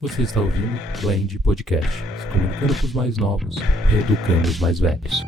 Você está ouvindo Blend Podcast, se comunicando com os mais novos, educando os mais velhos.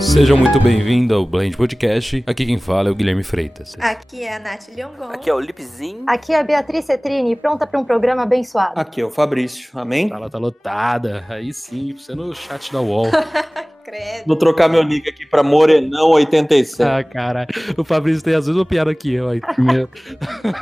Sejam muito bem-vindos ao Blend Podcast. Aqui quem fala é o Guilherme Freitas. Aqui é a Nath Liongon. Aqui é o Lipzinho. Aqui é a Beatriz Cetrini, pronta para um programa abençoado. Aqui é o Fabrício, amém? Ela tá lotada. Aí sim, você no chat da UOL. Credo. Vou trocar meu nick aqui pra Morenão87. ah, cara. O Fabrício tem às vezes uma piada que eu. Aí, meu.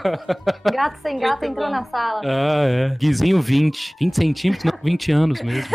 Gato sem gato Muito entrou bom. na sala. Ah, é. Guizinho 20. 20 centímetros? Não, 20 anos mesmo.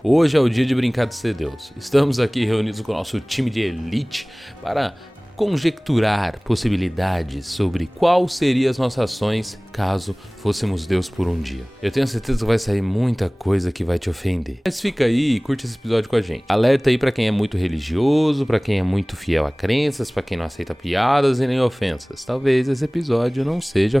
Hoje é o dia de brincar de ser Deus. Estamos aqui reunidos com o nosso time de elite para conjecturar possibilidades sobre qual seriam as nossas ações caso fôssemos Deus por um dia. Eu tenho certeza que vai sair muita coisa que vai te ofender. Mas fica aí e curte esse episódio com a gente. Alerta aí pra quem é muito religioso, pra quem é muito fiel a crenças, pra quem não aceita piadas e nem ofensas. Talvez esse episódio não seja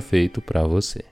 feito pra você.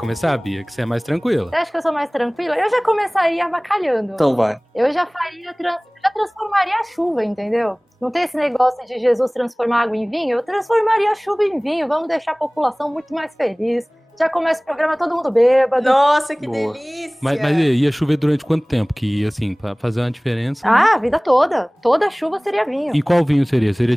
Começar, Bia? Que você é mais tranquila. Você acha que eu sou mais tranquila? Eu já começaria avacalhando. Então vai. Eu já faria, já transformaria a chuva, entendeu? Não tem esse negócio de Jesus transformar água em vinho? Eu transformaria a chuva em vinho. Vamos deixar a população muito mais feliz. Já começa o programa todo mundo bêbado. Nossa, que Boa. delícia! Mas, mas ia chover durante quanto tempo? Que, assim, pra fazer uma diferença. Ah, a vida toda. Toda chuva seria vinho. E qual vinho seria? Seria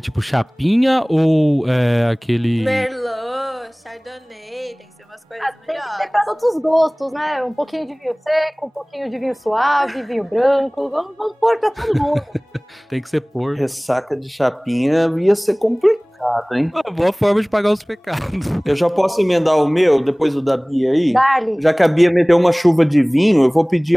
tipo chapinha ou é, aquele. Merlot, Chardonnay, tem que ser umas coisas Ah, tem que ter melhores. para todos os gostos, né? Um pouquinho de vinho seco, um pouquinho de vinho suave, vinho branco. Vamos, vamos pôr pra todo mundo. Tem que ser porco. Ressaca de chapinha ia ser complicado, hein? Uma boa forma de pagar os pecados. Eu já posso emendar o meu, depois do da Bia aí? Dali. Já que a Bia meteu uma chuva de vinho, eu vou pedir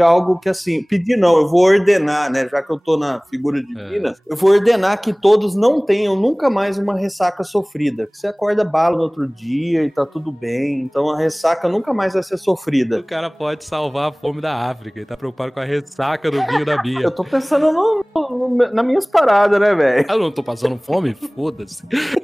algo que assim, pedir não, eu vou ordenar, né? Já que eu tô na figura divina, eu vou ordenar que todos não tenham nunca mais uma ressaca sofrida. Que você acorda bala no outro dia e tá tudo bem. Então a ressaca nunca mais vai ser sofrida. O cara pode salvar a fome da África. Ele tá preocupado com a ressaca do vinho da Bia. Eu tô pensando no, no, no, nas minhas paradas, né, velho? Ah, eu não tô passando fome? Foda-se.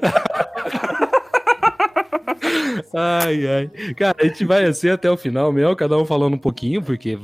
ai, ai. Cara, a gente vai assim até o final mesmo, cada um falando um pouquinho, porque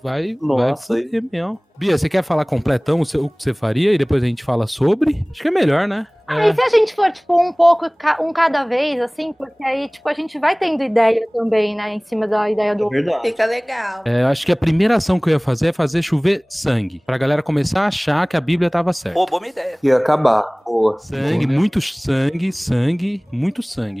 vai. Nossa, vai mesmo. Bia, você quer falar completão o, seu- o que você faria e depois a gente fala sobre? Acho que é melhor, né? Ah, e se a gente for, tipo, um pouco, um cada vez, assim, porque aí, tipo, a gente vai tendo ideia também, né, em cima da ideia É do. verdade. Fica legal. É, eu acho que a primeira ação que eu ia fazer é fazer chover sangue. Pra galera começar a achar que a Bíblia tava certa. Roubou minha ideia. Ia acabar. Boa. Sangue, muito sangue, sangue, muito sangue.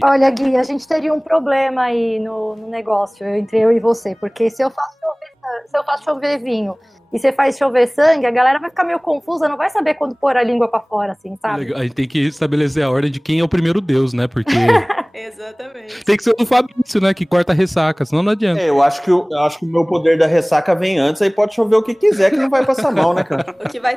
Olha, Gui, a gente teria um problema aí no, no negócio, entre eu e você, porque se eu faço chover, se eu faço chover vinho e você faz chover sangue, a galera vai ficar meio confusa, não vai saber quando pôr a língua pra fora, assim, sabe? Legal. A gente tem que estabelecer a ordem de quem é o primeiro deus, né? Porque Exatamente. tem que ser o do Fabrício, né? Que corta a ressaca, senão não adianta. É, eu acho que o- eu acho que o meu poder da ressaca vem antes, aí pode chover o que quiser, que não vai passar mal, né, cara? O que vai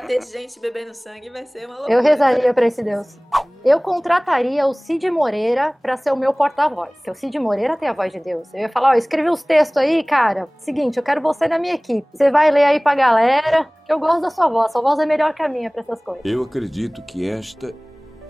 ter de gente bebendo sangue vai ser uma loucura. Eu rezaria pra esse Deus. Eu contrataria o Cid Moreira pra ser o meu porta-voz. Porque o Cid Moreira tem a voz de Deus. Eu ia falar, ó, escrevi os textos aí, cara. Seguinte, eu quero você na minha equipe. Você vai ler aí pra galera, que eu gosto da sua voz. Sua voz é melhor que a minha pra essas coisas. Eu acredito que esta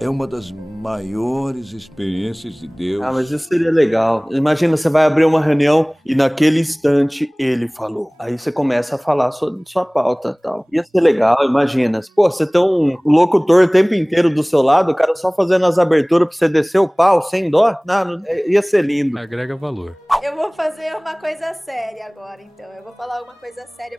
é uma das maiores experiências de Deus. Ah, mas isso seria legal. Imagina, você vai abrir uma reunião e naquele instante ele falou. Aí você começa a falar sua, sua pauta e tal. Ia ser legal, imagina. Pô, você tem um locutor o tempo inteiro do seu lado, o cara só fazendo as aberturas pra você descer o pau sem dó. Não, é- ia ser lindo. Agrega valor. Eu vou fazer uma coisa séria agora, então. Eu vou falar uma coisa séria,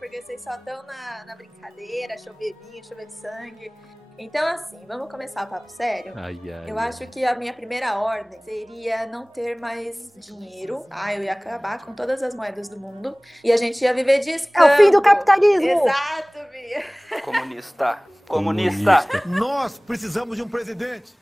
porque vocês só estão na, na brincadeira, chover vinho, chover sangue. Então, assim, vamos começar o papo sério? Ai, ai. Eu acho que a minha primeira ordem seria não ter mais dinheiro, tá? Eu ia acabar com todas as moedas do mundo e a gente ia viver de É escambo. o fim do capitalismo! Exato, Bia. Comunista. Comunista. Nós precisamos de um presidente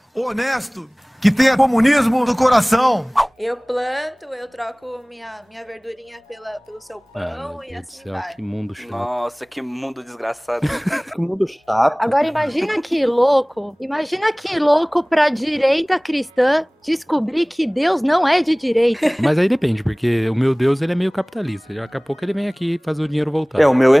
honesto, que tenha comunismo no coração. Eu planto, eu troco minha, minha verdurinha pela, pelo seu Ah, meu pão e Deus do assim céu, vai. que mundo chato. Nossa, que mundo desgraçado. Que mundo chato. Agora imagina que louco, imagina que louco pra direita cristã descobrir que Deus não é de direita. Mas aí depende, porque o meu Deus ele é meio capitalista. Daqui a pouco ele vem aqui fazer o dinheiro voltar. É, o meu é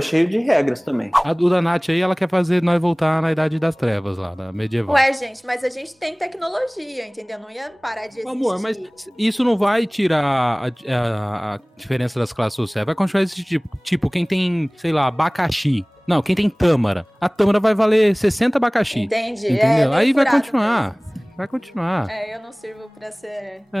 cheio de regras também. A do da Nath aí, ela quer fazer nós voltar na Idade das Trevas lá, na medieval. Ué, gente, mas a gente tem tecnologia, entendeu? Não ia parar de existir. Amor, mas isso não vai tirar a, a- a diferença das classes sociais. Vai continuar esse tipo. Tipo, quem tem, sei lá, abacaxi. Não, quem tem tâmara. A tâmara vai valer 60 abacaxi. Entendi. Entendeu? É, Aí vai continuar. mesmo. Vai continuar. É, eu não sirvo pra ser, pra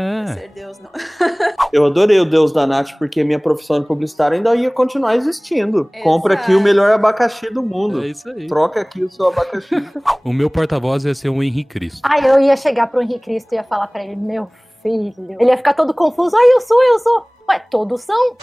É. ser Deus, não. Eu adorei o Deus da Nath porque minha profissão de publicitário ainda ia continuar existindo. Compra aqui o Exato. melhor abacaxi do mundo. É isso aí. Troca aqui o seu abacaxi. O meu porta-voz ia ser o Henrique Cristo. Aí eu ia chegar pro Henrique Cristo e ia falar pra ele, meu filho. Ele ia ficar todo confuso. Ai, eu sou, eu sou. Ué, todos são.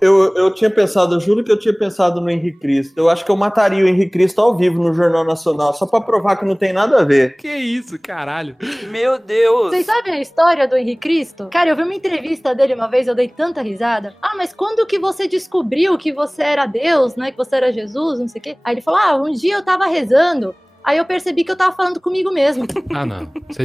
Eu, eu tinha pensado, eu juro que eu tinha pensado no Henrique Cristo. Eu acho que eu mataria o Henrique Cristo ao vivo no Jornal Nacional, só pra provar que não tem nada a ver. Que isso, caralho. Meu Deus! Vocês sabem a história do Henrique Cristo? Cara, eu vi uma entrevista dele uma vez, eu dei tanta risada. Ah, mas quando que você descobriu que você era Deus, né? Que você era Jesus, não sei o quê? Aí ele falou: Ah, um dia eu tava rezando. Aí eu percebi que eu tava falando comigo mesmo. Ah, não. Isso é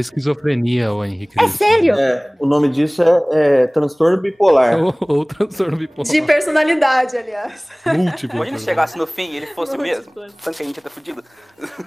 esquizofrenia, o Henrique É sério? É, o nome disso é, é transtorno bipolar. Ou, ou transtorno bipolar. De personalidade, aliás. Múltiplo. Imagina se chegasse no fim e ele fosse mesmo. Tanto que a gente ia tá fudido.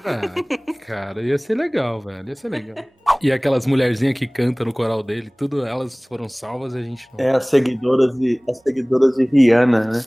Ah, cara, ia ser legal, velho. Ia ser legal. E aquelas mulherzinhas que cantam no coral dele, tudo elas foram salvas e a gente não. É, as seguidoras de, as seguidoras de Rihanna, né?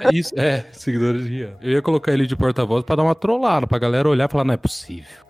É isso, é, seguidores de Rian. Eu ia colocar ele de porta-voz pra dar uma trollada, pra galera olhar e falar, não é possível.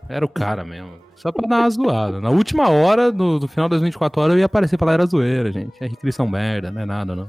Era o cara mesmo. Só pra dar uma zoada. Na última hora, no, no final das 24 horas, eu ia aparecer pra lá, era zoeira, gente. É são merda, não é nada, não.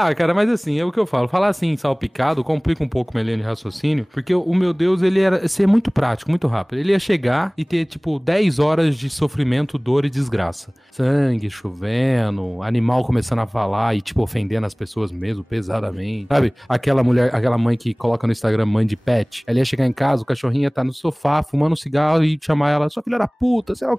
Ah, cara, mas assim, é o que eu falo. Falar assim, salpicado, complica um pouco minha linha de raciocínio, porque o meu Deus, ele era ser muito prático, muito rápido. Ele ia chegar e ter, tipo, 10 horas de sofrimento, dor e desgraça. Sangue chovendo, animal começando a falar e, tipo, ofendendo as pessoas mesmo, pesadamente. Sabe? Aquela mulher, aquela mãe que coloca no Instagram mãe de pet. Ela ia chegar em casa, o cachorrinho ia estar no sofá, fumando um cigarro e chamar ela, sua filha da puta, sei lá o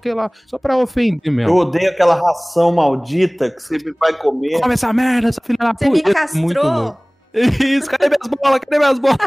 que lá, só pra ofender Eu mesmo. odeio aquela ração maldita que sempre vai comer. Come essa merda, sua filha da puta. Me muito castrou? louco. Isso, cadê minhas bolas? Cadê minhas bolas?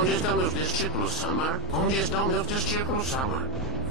Onde estão meus testículos, Summer? Onde estão meus testículos, Summer?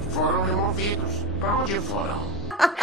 Foram removidos. Para onde foram?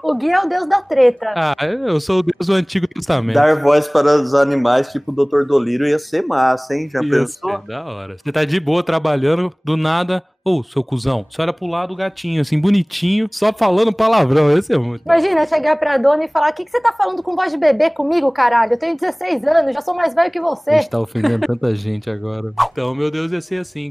O Gui é o deus da treta. Ah, eu sou o Deus do Antigo Testamento. Dar voz para os animais, tipo o Dr. Dolírio, ia ser massa, hein? Já Ia pensou? ser da hora. Você tá de boa trabalhando, do nada. Ô, seu cuzão, você olha pro lado do gatinho, assim, bonitinho, só falando palavrão. Esse é muito. Imagina chegar pra dona e falar: O que, que você tá falando com voz de bebê comigo, caralho? Eu tenho 16 anos, já sou mais velho que A você. gente tá ofendendo tanta gente agora. Então, meu Deus, ia ser assim: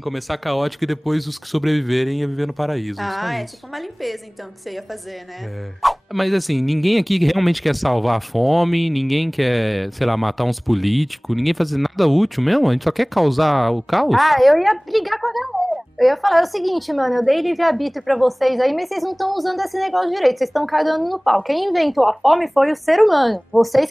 começar caótico e depois os que sobreviverem ia viver no paraíso. Ah, é isso. tipo uma limpeza, então, que você ia fazer, né? É. Mas assim, ninguém aqui realmente quer salvar a fome, ninguém quer, sei lá, matar uns políticos, ninguém fazer nada útil mesmo, a gente só quer causar o caos. Ah, eu ia brigar com a galera. Eu ia falar é o seguinte, mano, eu dei livre-arbítrio pra vocês aí, mas vocês não estão usando esse negócio direito, vocês estão cagando no pau. Quem inventou a fome foi o ser humano. Vocês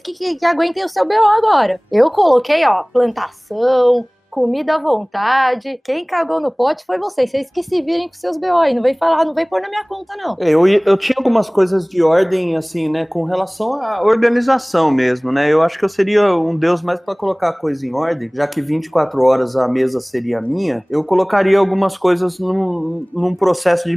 que, que, que aguentem o seu BO agora. Eu coloquei, ó, plantação, comida à vontade. Quem cagou no pote foi vocês. Vocês que se virem com seus BO aí. Não vem falar, não vem pôr na minha conta, não. Eu, eu tinha algumas coisas de ordem, assim, né, com relação à organização mesmo, né? Eu acho que eu seria um deus mais para colocar a coisa em ordem, já que 24 horas a mesa seria minha, eu colocaria algumas coisas num, num processo de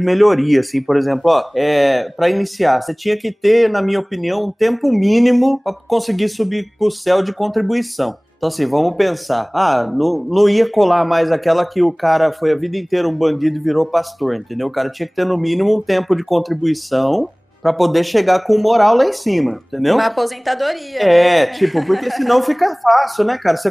melhoria, assim, por exemplo, ó, é, para iniciar, você tinha que ter, na minha opinião, um tempo mínimo para conseguir subir pro céu de contribuição. Então, assim, vamos pensar. Ah, não, não ia colar mais aquela que o cara foi a vida inteira um bandido e virou pastor, entendeu? O cara tinha que ter no mínimo um tempo de contribuição para poder chegar com moral lá em cima, entendeu? Uma aposentadoria. É, né? tipo, porque senão fica fácil, né, cara? Você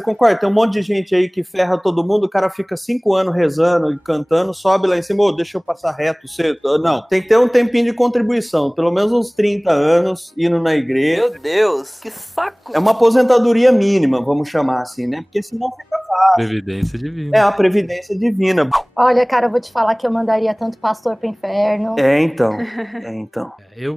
concorda? Tem um monte de gente aí que ferra todo mundo, o cara fica cinco anos rezando e cantando, sobe lá em cima, ô, deixa eu passar reto. Você... Não, tem que ter um tempinho de contribuição, pelo menos uns 30 anos, indo na igreja. Meu Deus, que saco! É uma aposentadoria mínima, vamos chamar assim, né? Porque senão fica Previdência divina. É a previdência divina. Olha, cara, eu vou te falar que eu mandaria tanto pastor pro inferno. É, então. É, então. Eu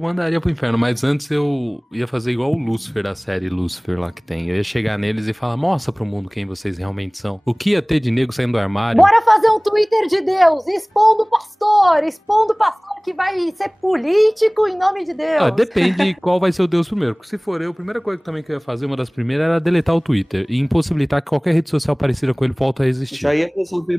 mandaria pro inferno, mas antes eu ia fazer igual o Lúcifer da série Lúcifer lá que tem. Eu ia chegar neles e falar: mostra pro mundo quem vocês realmente são. O que ia ter de nego saindo do armário? Bora fazer um Twitter de Deus, expondo o pastor, expondo o pastor que vai ser político em nome de Deus. Ah, depende qual vai ser o Deus primeiro. Porque se for eu, a primeira coisa que também que eu ia fazer, uma das primeiras, era deletar o Twitter e impossibilitar que qualquer rede social parecida com ele volta a existir. Já ia resolver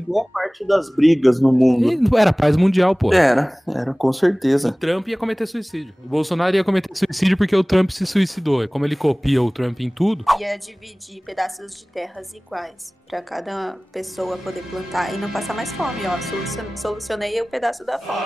boa parte das brigas no mundo. E era paz mundial, pô. Era, era, com certeza. O Trump ia cometer suicídio. O Bolsonaro ia cometer suicídio porque o Trump se suicidou. E como ele copia o Trump em tudo, Ia dividir pedaços de terras iguais pra cada pessoa poder plantar e não passar mais fome, ó. Solucion- Solucionei o pedaço da fome.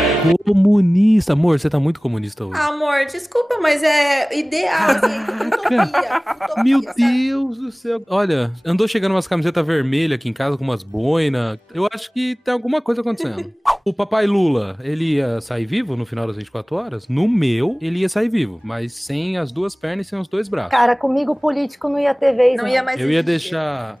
comunista. Amor, você tá muito comunista hoje. Amor, desculpa, mas é ideal, assim, utopia, utopia, Meu sabe? Deus do céu. Olha, andou chegando umas camisetas vermelhas aqui em casa com umas boinas. Eu acho que tem alguma coisa acontecendo. o papai Lula, ele ia sair vivo no final das 24 horas? No meu, ele ia sair vivo, mas sem as duas pernas e sem os dois braços. Cara, comigo político não ia ter vez. Não ia mais Eu ia existir. deixar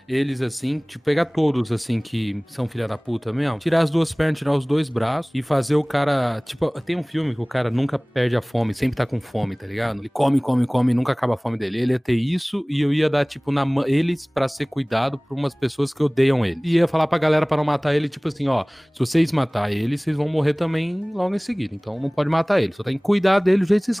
eles assim, tipo, pegar todos assim que são filha da puta mesmo, tirar as duas pernas, tirar os dois braços e fazer o cara, tipo, tem um filme que o cara nunca perde a fome, sempre tá com fome, tá ligado? Ele come, come, come, nunca acaba a fome dele. Ele ia ter isso e eu ia dar tipo na eles pra ser cuidado por umas pessoas que odeiam ele. E ia falar pra galera pra não matar ele, tipo assim, ó, se vocês matar ele, vocês vão morrer também logo em seguida. Então não pode matar ele, só tem que cuidar dele do jeito que vocês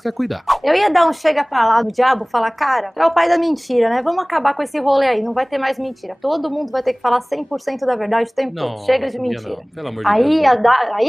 querem cuidar. Eu ia dar um chega pra lá do diabo, falar, cara, é o pai da mentira, né? Vamos acabar com esse rolê aí, não vai ter mais mentira. Todo mundo vai ter que falar 100% da verdade o tempo todo. Chega de não mentira. não, pelo amor de Aí Deus. ia, dar, aí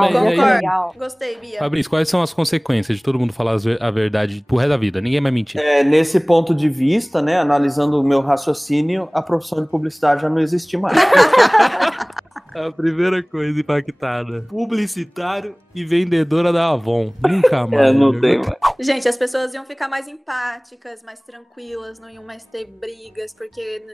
Mas né? aí- Que legal. Gostei, Bia. Fabrício, quais são as consequências de todo mundo falar a verdade pro resto da vida? Ninguém mais mentir. É, nesse ponto de vista, né, analisando o meu raciocínio, a profissão de publicidade já não existe mais. A primeira coisa impactada. Publicitário e vendedora da Avon. Nunca mais. É, não viu? tem mais. Gente, as pessoas iam ficar mais empáticas, mais tranquilas, não iam mais ter brigas, porque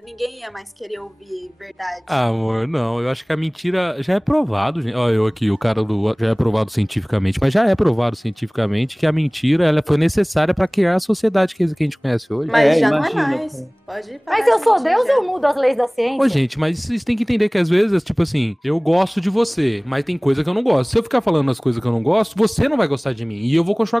ninguém ia mais querer ouvir verdade. Ah, amor, não. Eu acho que a mentira já é provado, gente. Ó, eu aqui, o cara do já é provado cientificamente, mas já é provado cientificamente que a mentira ela foi necessária pra criar a sociedade que que a gente conhece hoje. Mas É, já imagina, não é mais. pô. Pode parar Mas eu sou Deus, já. eu mudo as leis da ciência. Ô, gente, mas vocês têm que entender que às vezes, tipo assim, eu gosto de você, mas tem coisa que eu não gosto. Se eu ficar falando as coisas que eu não gosto, você não vai gostar de mim. E eu vou continuar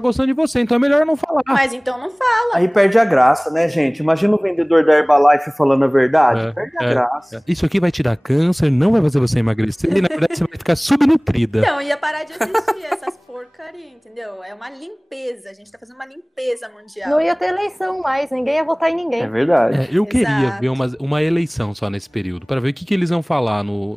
gostando de você. Então é melhor não falar. Mas então não fala. Aí perde a graça, né, gente? Imagina o vendedor da Herbalife falando a verdade. É, perde a é, graça. Isso aqui vai te dar câncer, não vai fazer você emagrecer, e na verdade você vai ficar subnutrida. Então, ia parar de existir essas porcarias, entendeu? É uma limpeza. A gente tá fazendo uma limpeza mundial. Não ia ter eleição mais, ninguém ia votar em ninguém. É verdade. É, eu queria Exato. ver uma, uma eleição só nesse período, pra ver o que, que eles vão falar no,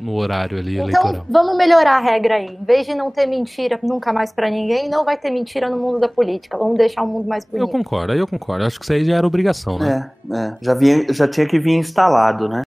no horário ali eleitoral. Então, vamos melhorar a regra aí. Em vez de não ter mentira nunca mais pra ninguém, não vai ter mentira no mundo da política. Vamos deixar o mundo mais Eu bonito. concordo, aí eu concordo. Acho que isso aí já era obrigação, né? É, é. Já, vinha, já tinha que vir instalado, né?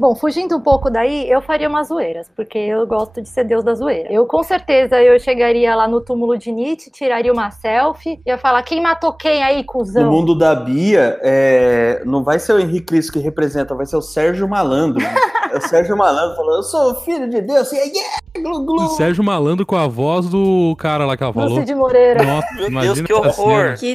Bom, fugindo um pouco daí, eu faria umas zoeiras, porque eu gosto de ser deus da zoeira. Eu, com certeza, eu chegaria lá no túmulo de Nietzsche, tiraria uma selfie, ia falar, quem matou quem aí, No cuzão? mundo da Bia, é, não vai ser o Henrique Cristo que representa, vai ser o Sérgio Malandro. é o Sérgio Malandro falando, eu sou filho de Deus, e aí, yeah, glu, glu. O Sérgio Malandro com a voz do cara lá que ela falou. Lúcio de Moreira. Nossa, Meu imagina Deus, que horror. Que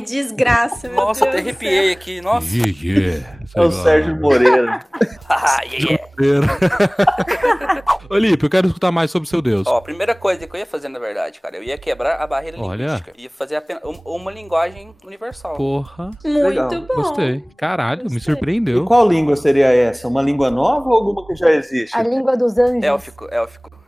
desgraça, meu Nossa, Deus até arrepiei aqui. Nossa. Yeah, yeah. É o. Sérgio Moreira. Ah, yeah. Ô, Lipe, eu quero escutar mais sobre o seu Deus. Ó, a primeira coisa que eu ia fazer, na verdade, cara, eu ia quebrar a barreira Olha. linguística. Ia fazer apenas um- uma linguagem universal. Porra, Muito Legal. bom. gostei. Caralho, me Gostei. E surpreendeu. qual língua seria essa? Uma língua nova ou alguma que já existe? A língua dos anjos. Élfico, élfico.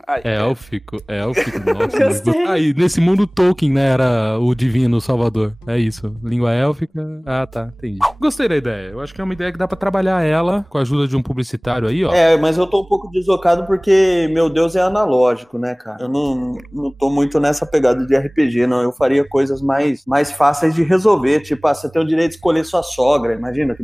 Ai, É élfico, é élfico, nossa. Gostei. mas- Aí, nesse mundo Tolkien, né, era o divino salvador. É isso, língua élfica. Ah, tá, entendi. Gostei da ideia. Eu acho que é uma ideia que dá pra trabalhar ela com a ajuda de um publicitário aí, ó. É, mas eu tô um pouco deslocado porque meu Deus é analógico, né, cara? Eu não, não tô muito nessa pegada de RPG, não. Eu faria coisas mais, mais fáceis de resolver. Tipo, ah, você tem o direito de escolher sua sogra. Imagina que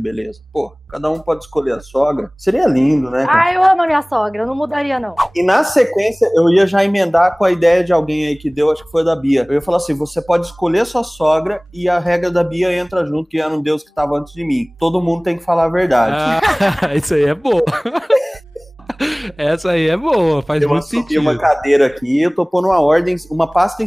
beleza. Pô, cada um pode escolher a sogra. Seria lindo, né, cara? Ah, eu amo a minha sogra, eu não mudaria, não. E na sequência, eu ia já emendar com a ideia de alguém aí que deu, acho que foi da Bia. Eu ia falar assim: você pode escolher sua sogra e a regra da Bia entra junto, que era um Deus que tava antes de mim. Todo mundo tem que falar a verdade. Ah, isso aí é boa. Essa aí é boa, faz Eu muito sentido. uma cadeira aqui, eu tô pondo uma ordem, uma pasta em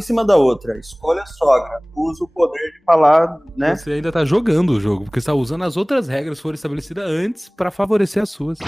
cima da outra. Escolha a sogra. Usa o poder de falar, né? Você ainda tá jogando o jogo, porque você tá usando as outras regras que foram estabelecidas antes pra favorecer as suas.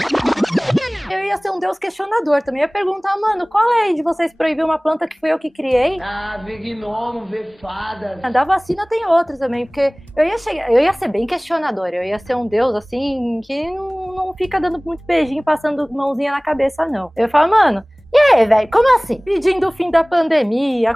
Eu ia ser um deus questionador também. Eu ia perguntar, mano, qual é de vocês proibir uma planta que fui eu que criei? Ah, ver gnomo, ver fadas. Ah, Da vacina tem outros também, porque eu ia chegar, eu ia ser bem questionador, eu ia ser um deus assim que não, não fica dando muito beijinho, passando mãozinha na cabeça, não. Eu ia falar, mano, E aí, velho, como assim? Pedindo o fim da pandemia, a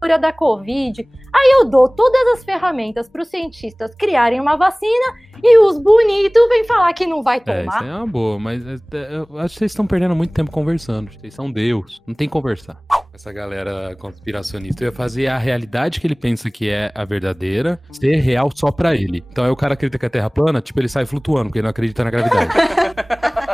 cura da Covid. Aí eu dou todas as ferramentas para os cientistas criarem uma vacina e os bonitos vêm falar que não vai É, isso tomar. é uma boa, mas é, é, eu acho que vocês estão perdendo muito tempo conversando. Vocês são Deus. Não tem que conversar. Essa galera conspiracionista ia fazer a realidade que ele pensa que é a verdadeira ser real só pra ele. Então aí o cara acredita que a Terra é plana, tipo, ele sai flutuando, porque ele não acredita na gravidade.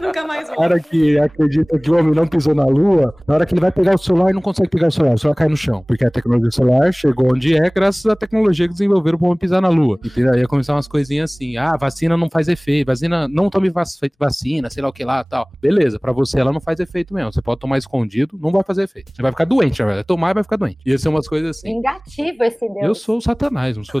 Nunca mais vou. cara que acredita que o homem não pisou na lua, na hora que ele vai pegar o celular, ele não consegue pegar o celular, o celular cai no chão. Porque a tecnologia celular chegou onde é, graças à tecnologia que desenvolveram para o homem pisar na lua. E aí ia começar umas coisinhas assim: ah, vacina não faz efeito, vacina, não tome vac- vacina, sei lá o que lá tal. Beleza, pra você ela não faz efeito mesmo. Você pode tomar escondido, não vai fazer efeito. Você vai ficar doente, na verdade. Tomar e vai ficar doente. Ia ser umas coisas assim. Vingativo esse Deus. Eu sou o Satanás, não sou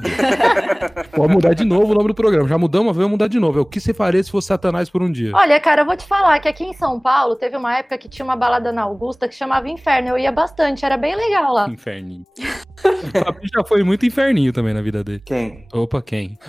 Deus. Pode mudar de novo o nome do programa. Já mudamos, vamos mudar de novo. É o que você faria se fosse Satanás por um dia? Olha, cara, eu vou te falar que aqui em São Paulo teve uma época que tinha uma balada na Augusta que chamava Inferno. Eu ia bastante, era bem legal lá. Inferninho. O Fabinho já foi muito inferninho também na vida dele. Quem? Opa, quem?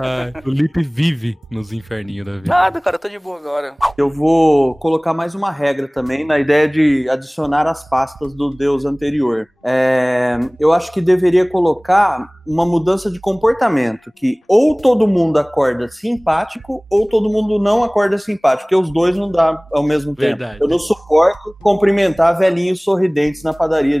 Ai, o Lipe vive nos inferninhos da vida. Nada, cara, eu tô de boa agora. Eu vou colocar mais uma regra também na ideia de adicionar as pastas do deus anterior. É, eu acho que deveria colocar uma mudança de comportamento, que ou todo mundo acorda simpático ou todo mundo não acorda simpático, porque os dois não dá ao mesmo tempo. Verdade. Eu não suporto cumprimentar velhinhos sorridentes na padaria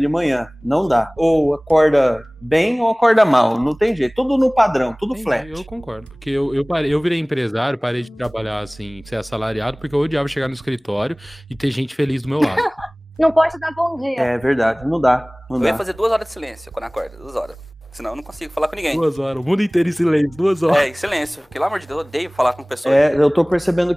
de manhã. Não dá. Ou acorda bem ou acorda mal. Não tem jeito. Tudo no padrão, tudo Entendi, flat. Eu concordo. Porque eu, eu, parei, eu virei empresário, parei de trabalhar assim, ser assalariado, porque eu odiava chegar no escritório e ter gente feliz do meu lado. Não pode dar bom dia. É verdade, não dá. Não Eu ia dá. fazer duas horas de silêncio quando acorda, duas horas. Senão eu não consigo falar com ninguém. duas horas, o mundo inteiro em silêncio, duas horas. É, em silêncio. Pelo amor de Deus, eu odeio falar com pessoas. É, eu tô percebendo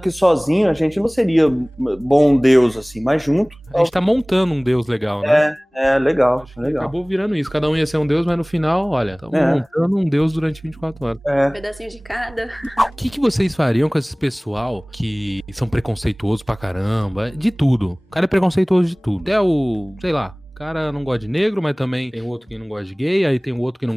que sozinho a gente não seria bom Deus assim, mas junto. A gente tá montando um deus legal, né? É, é legal, legal. Acabou virando isso. Cada um ia ser um deus, mas no final, olha, estamos É. montando um deus durante 24 horas. É. Um pedacinho de cada. O que, que vocês fariam com esse pessoal que são preconceituosos pra caramba? De tudo. O cara é preconceituoso de tudo. Até o, sei lá, cara não gosta de negro, mas também tem outro que não gosta de gay, aí tem outro que não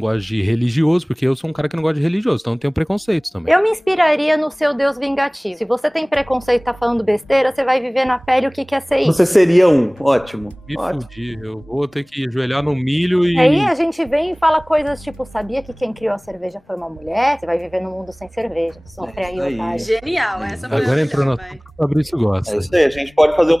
gosta de religioso, porque eu sou um cara que não gosta de religioso, então eu tenho preconceitos também. Eu me inspiraria no seu Deus vingativo. Se você tem preconceito e tá falando besteira, você vai viver na pele o que que é ser isso. Você seria um, ótimo. Me ótimo. fudi, eu vou ter que ajoelhar no milho e. Aí a gente vem e fala coisas tipo, sabia que quem criou a cerveja foi uma mulher? Você vai viver num mundo sem cerveja. Sofre É aí, aí. otário. Genial, essa foi Agora entrou na o Fabrício gosta. É isso aí, a gente pode fazer um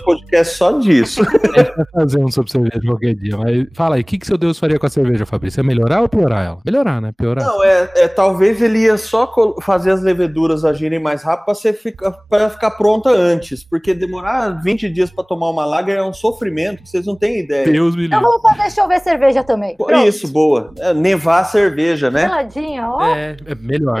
podcast só disso. A gente vai fazer um sobre cerveja qualquer dia. Mas fala aí, o que, que seu Deus faria com a cerveja, Fabrício? É melhorar ou piorar ela? Melhorar, né? Piorar. Não, é, é, talvez ele ia só fazer as leveduras agirem mais rápido pra, você ficar, pronta antes. Porque demorar 20 dias pra tomar uma lager é um sofrimento que vocês não têm ideia. Deus me Então livre. vamos fazer chover cerveja também. Pronto. Isso, boa. É, nevar a cerveja, né? Geladinha, ó. É, é melhor.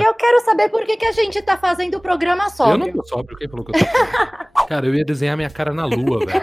Eu quero saber por que, que a gente tá fazendo o programa só. Eu não tô sóbrio, quem falou que eu tô sóbrio? Cara, eu ia desenhar minha cara na lua, velho.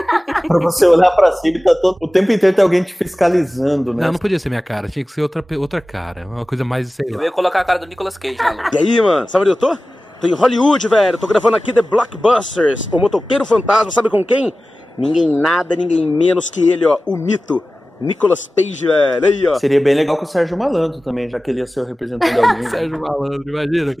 Pra você olhar pra cima e tá todo, o tempo inteiro tem alguém te fiscalizando, né? Não, não podia ser minha cara, tinha que ser outra, outra cara. Uma coisa mais, sei Eu lá. ia colocar a cara do Nicolas Cage na lua. E aí, mano, sabe onde eu tô? Tô em Hollywood, velho. Tô gravando aqui The Blockbusters. O motoqueiro fantasma, sabe com quem? Ninguém nada, ninguém menos que ele, ó. O mito. Nicolas Cage, velho. Aí, ó. Seria bem legal com o Sérgio Malandro também, já que ele ia ser o representante de alguém. Sérgio Malandro, imagina.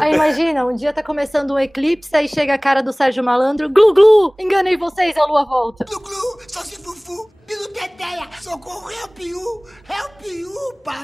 Aí, Aí imagina, um dia tá começando um eclipse, aí chega a cara do Sérgio Malandro, glu glu, enganei vocês, a lua volta.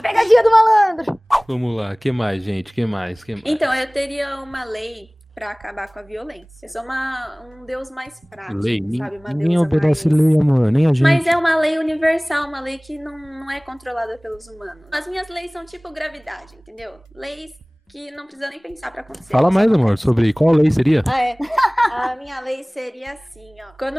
Pegadinha do malandro. Vamos lá, que mais, gente? Que mais? Que mais? Então, eu teria uma lei pra acabar com a violência. Eu sou uma, um deus mais prático, lei? Sabe? Uma deusa obedece mais... lei, amor, nem a gente. Mas é uma lei universal, uma lei que não, não é controlada pelos humanos. As minhas leis são tipo gravidade, entendeu? Leis que não precisa nem pensar pra acontecer. Fala mais, amor, sobre qual lei seria? Ah, é. A minha lei seria assim, ó. Quando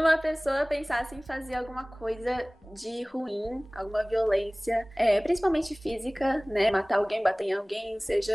uma pessoa pensasse em fazer alguma coisa de ruim, alguma violência, é, principalmente física, né? Matar alguém, bater em alguém, seja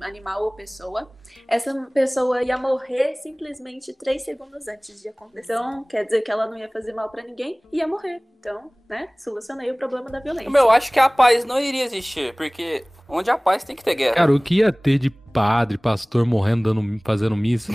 animal ou pessoa, essa pessoa ia morrer simplesmente três segundos antes de acontecer. Então, quer dizer que ela não ia fazer mal pra ninguém, ia morrer. Então, né? Solucionei o problema da violência. Meu, eu acho que a paz não iria existir, porque onde há paz tem que ter guerra. Cara, o que ia ter de padre, pastor morrendo, dando, fazendo missa?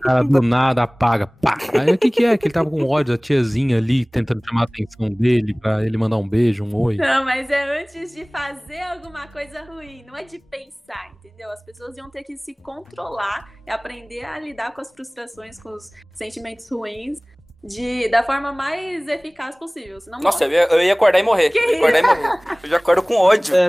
cara do nada apaga. Pá. Aí o que, que é? Que ele tava com ódio, a tiazinha ali tentando chamar a atenção dele pra ele mandar um beijo, um oi. Não, mas é antes de fazer alguma coisa ruim, não é de pensar, entendeu? As pessoas iam ter que se controlar e aprender a lidar com as frustrações, com os sentimentos ruins. De, da forma mais eficaz possível. Senão Nossa, eu ia, eu ia acordar e morrer. Que Eu ia acordar e morrer. Eu já acordo com ódio. É,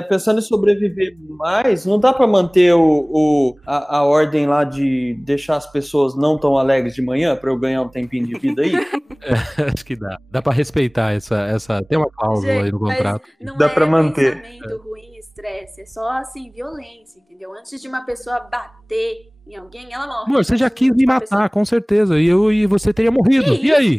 pensando em sobreviver mais, não dá pra manter o, o- a, a ordem lá de deixar as pessoas não tão alegres de manhã pra eu ganhar um tempinho de vida aí? Acho que dá. Dá pra respeitar essa. essa... Tem uma cláusula aí no contrato. Não Dá é pra manter. ruim, estresse. É só, assim, violência, entendeu? Antes de uma pessoa bater em alguém, ela morre. Amor, você já quis me Uma pessoa- matar, com certeza. E, eu, e você teria morrido. Que E isso, aí?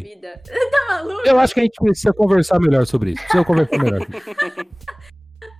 vida? Tá maluco? Eu acho que a gente precisa conversar melhor sobre isso. Precisa conversar melhor.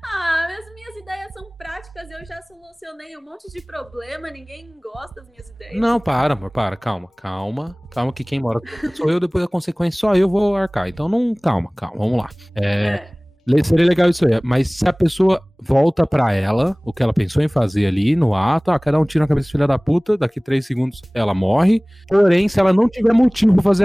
Ah, as minhas ideias são práticas, eu já solucionei um monte de problema, ninguém gosta das minhas ideias. Não, para, amor, para, calma, calma. Calma, que quem mora sou eu, depois a consequência só eu vou arcar. Então não, calma, calma, vamos lá. É, le- seria legal isso aí, mas se a pessoa volta pra ela, o que ela pensou em fazer ali no ato, ah, dar um tiro na cabeça filha da puta, daqui três segundos ela morre. Porém, se ela não tiver motivo pra fazer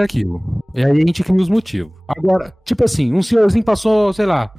aquilo, e aí a gente cria os motivos. Agora, tipo assim, um senhorzinho passou, sei lá.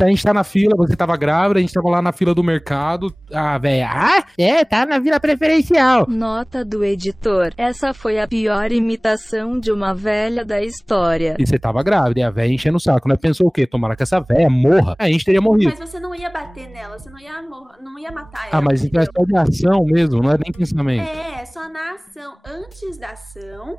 A gente tá na fila, você tava grávida, a gente tava lá na fila do mercado. A velha, ah, é, tá na fila preferencial. Nota do editor. Essa foi a pior imitação de uma velha da história. E você tava grávida, e a velha enchendo o saco, né? Pensou o quê? Tomara que essa velha morra. A gente teria morrido. Mas você não ia bater nela, você não ia, mor- não ia matar ela. Ah, mas então é só de ação mesmo, não é nem pensamento. É, só na ação. Antes da ação,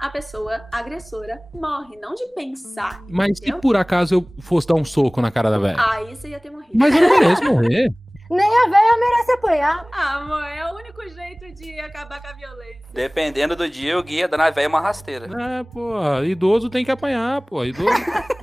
a pessoa agressora morre, não de pensar. Mas se entendeu? por acaso eu fosse dar um soco na cara da velha? Aí você ia ter morrido. Mas eu não mereço morrer. Nem a velha merece apanhar. Ah, amor, é o único jeito de acabar com a violência. Dependendo do dia, o guia dando a velha uma rasteira. É, pô, idoso tem que apanhar, pô. Idoso.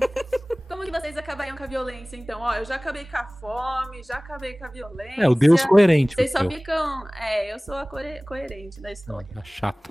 Como que vocês acabariam com a violência, então? Ó, eu já acabei com a fome, já acabei com a violência. É, o Deus coerente. Vocês só ficam. É, eu sou a coerente da história. Tá chato.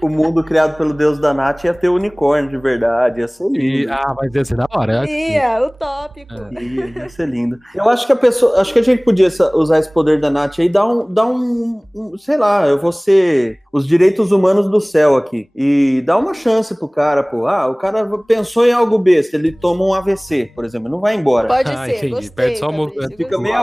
o mundo criado pelo deus da Nath ia ter unicórnio de verdade, ia ser E, lindo. ah, mas ia ser da hora. acho que- Ia, utópico. Ia, ia ser lindo. Eu acho que a pessoa. Acho que a gente podia sa- usar esse poder da Nath aí e dar um, dar um, um- Sei lá, eu vou ser os direitos humanos do céu aqui. E dar uma chance pro cara, pô. Ah, o cara pensou em algo besta, ele toma um AVC, por exemplo, não vai embora. Pode Ah, ser, entendi. gostei. Perde só movimento. Fica meia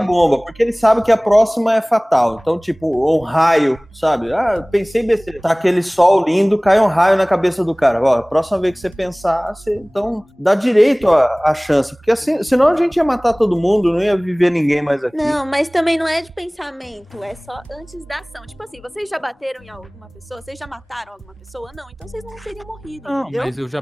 bomba, porque ele sabe que a próxima é fatal. Então, tipo, um raio, sabe? Ah, pensei besteira. Tá aquele sol lindo, cai um raio na cabeça do cara. Ó, a próxima vez que você pensar, você, então dá direito a, a chance. Porque assim, senão a gente ia matar todo mundo, não ia viver ninguém mais aqui. Não, mas também não é de pensamento, é só antes da ação. Tipo assim, vocês já bateram em alguma pessoa? Vocês já mataram alguma pessoa? Não, então vocês não teriam morrido, Não, entendeu? mas eu já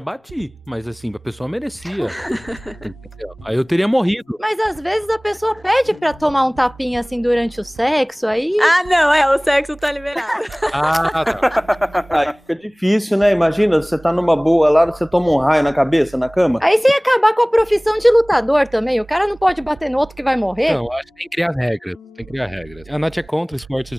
bati. Mas assim, a pessoa merecia. Aí eu teria morrido. Mas às vezes a pessoa pede pra tomar um tapinha assim durante o sexo, aí. Ah, não, é, o sexo tá liberado. Ah, tá. Aí fica difícil, né? Imagina, você tá numa boa lá, você toma um raio na cabeça, na cama. Aí você ia acabar com a profissão de lutador também. O cara não pode bater no outro que vai morrer. Não, eu acho que criar regras. Tem que criar regras. A Nath é contra esportes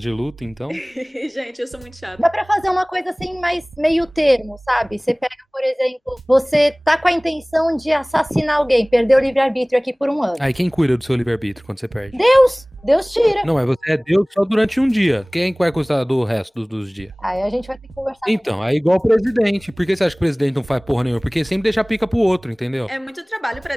de luta, então. Gente, eu sou muito chata. Dá pra fazer uma coisa assim, mais meio termo, sabe? Você pega, por exemplo, você tá com a intenção de assassinar alguém, perdeu o livre-arbítrio aqui por um ano. Aí quem cuida do seu livre-arbítrio quando você perde? Deus! Deus tira. Não, é você é Deus só durante um dia. Quem vai custar do resto dos, dos dias? Aí a gente vai ter que conversar. Então, é igual o presidente. Por que você acha que o presidente não faz porra nenhuma? Porque sempre deixa a pica pro outro, entendeu? É muito trabalho pra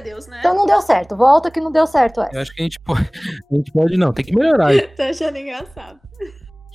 Deus, né? Então não deu certo. Volta que não deu certo, é. Eu acho que a gente pode. A gente pode não, tem que melhorar. Tô achando engraçado.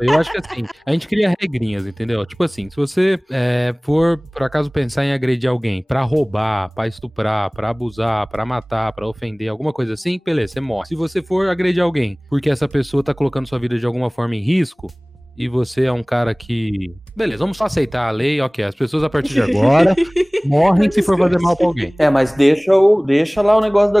Eu acho que assim, a gente cria regrinhas, entendeu? Tipo assim, se você é, for, por acaso, pensar em agredir alguém pra roubar, pra estuprar, pra abusar, pra matar, pra ofender, alguma coisa assim, beleza, você morre. Se você for agredir alguém porque essa pessoa tá colocando sua vida de alguma forma em risco, e você é um cara que. Beleza, vamos só aceitar a lei, ok. As pessoas a partir de agora morrem se for fazer mal pra alguém. É, mas deixa, o, deixa lá o negócio da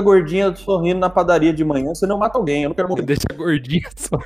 gordinha sorrindo na padaria de manhã, senão mata alguém. Eu não quero morrer. Deixa a gordinha só.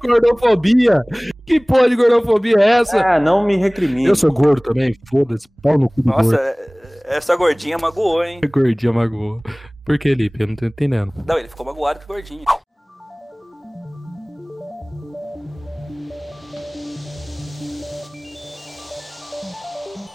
gordofobia! Que porra de gordofobia é essa? Ah, não me recrimine. Eu sou gordo também, foda-se. Pau no cu do Nossa, gordo. é- essa gordinha magoou, hein? Gordinha magoou. Por que, Lipe? Eu não tô entendendo. Não, ele ficou magoado com o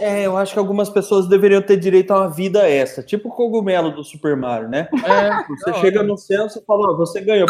É, eu acho que algumas pessoas deveriam ter direito a uma vida extra, tipo o cogumelo do Super Mario, né? É, Você chega no céu, você fala, ó, você ganhou.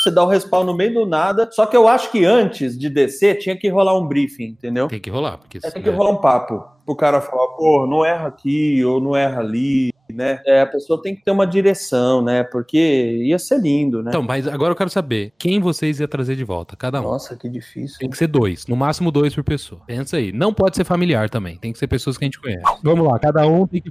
você dá o respawn no meio do nada. Só que eu acho que antes de descer tinha que rolar um briefing, entendeu? Tem que rolar, porque É, tem que rolar um papo. Pro cara falar, pô, não erra aqui ou não erra ali, né? É, a pessoa tem que ter uma direção, né? Porque ia ser lindo, né? Então, mas agora eu quero saber quem vocês iam trazer de volta, cada um. Nossa, que difícil. Tem que ser dois, no máximo dois por pessoa. Pensa aí. Não pode ser familiar também, tem que ser pessoas que a gente conhece. Vamos lá, cada um tem que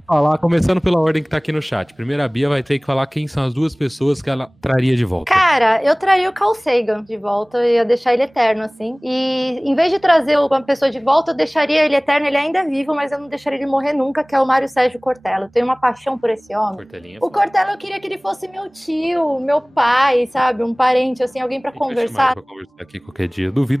falar, começando pela ordem que tá aqui no chat. Primeiro a Bia vai ter que falar quem são as duas pessoas que ela traria de volta. Cara, eu traria o Carl Sagan de volta, eu ia deixar ele eterno, assim. E em vez de trazer uma pessoa de volta, eu deixaria ele eterno, ele ainda é vivo, mas eu não deixaria ele morrer nunca, que é o Mário Sérgio Cortella. Eu tenho uma paixão por esse homem. Cortelinha. O Cortella eu queria que ele fosse meu tio, meu pai, sabe? Um parente, assim, alguém pra Chamar conversar. pra conversar aqui qualquer dia. Duvido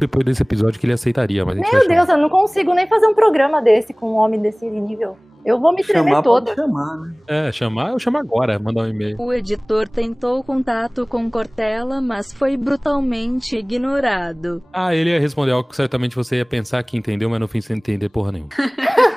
depois desse episódio que ele aceitaria, mas Meu. Deus, eu não consigo nem fazer um programa desse com um homem desse nível. Eu vou me tremer Chamar toda. chamar, né? É, chamar, eu chamo agora, mandar um e-mail. O editor tentou contato com Cortella, mas foi brutalmente ignorado. Ah, ele ia responder algo que certamente você ia pensar que entendeu, mas no fim você não entender porra nenhuma.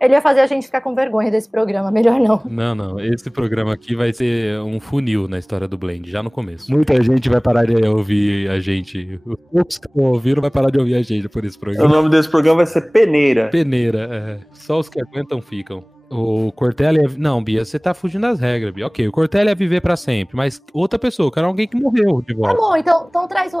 Ele ia fazer a gente ficar com vergonha desse programa, melhor não. Não, não. Esse programa aqui vai ser um funil na história do Blend, já no começo. Muita gente vai parar de ouvir a gente. Os poucos que não ouviram vai parar de ouvir a gente por esse O programa. nome desse programa vai ser Peneira. Peneira, é. Só os que aguentam ficam. O Cortella ia... Não, Bia, você tá fugindo das regras, Bia. Ok, o Cortella ia viver pra sempre, mas outra pessoa, eu quero alguém que morreu de Tá volta. bom, então, então traz o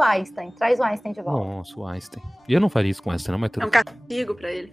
Einstein. Traz o Einstein de volta. Nossa, o Einstein. E eu não faria isso com Einstein, não, mas É tudo um castigo pra ele.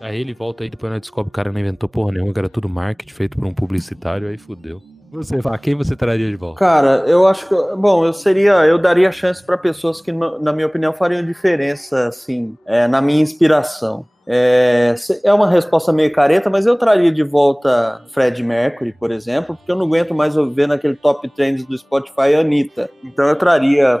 Aí ele volta aí, depois nós descobre que o cara não inventou porra nenhuma, que era tudo marketing feito por um publicitário, aí fudeu. Você, fala, quem você traria de volta? Cara, eu acho que. Bom, eu seria. Eu daria chance pra pessoas que, na minha opinião, fariam diferença, assim, é, na minha inspiração. É, é uma resposta meio careta, mas eu traria de volta Fred Mercury, por exemplo, porque eu não aguento mais ver naquele top trends do Spotify a Anitta. Então eu traria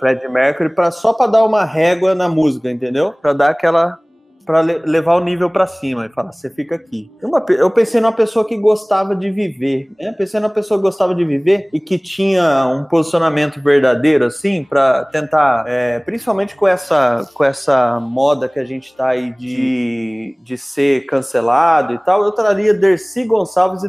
Fred Mercury pra, só pra dar uma régua na música, entendeu? Pra dar aquela. Pra le- levar o nível pra cima e falar, você fica aqui. Uma eu pensei numa pessoa que gostava de viver, né? Pensei numa pessoa que gostava de viver e que tinha um posicionamento verdadeiro, assim, pra tentar, é, principalmente com essa, com essa moda que a gente tá aí de, de ser cancelado e tal, eu traria Dercy Gonçalves e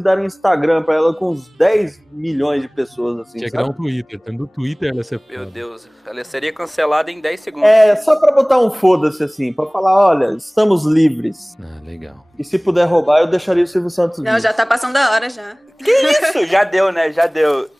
dar um Instagram pra ela com uns 10 milhões de pessoas, assim, Tinha que dar um Twitter. Tendo Twitter, ela ia ser Meu. Deus, ela seria cancelada em 10 segundos. É, só pra botar um foda-se, assim, pra falar, olha, estamos livres. Ah, legal. E se puder roubar, eu deixaria o Silvio Santos Não, já tá passando da hora já. Que isso? Já deu, né? Já deu.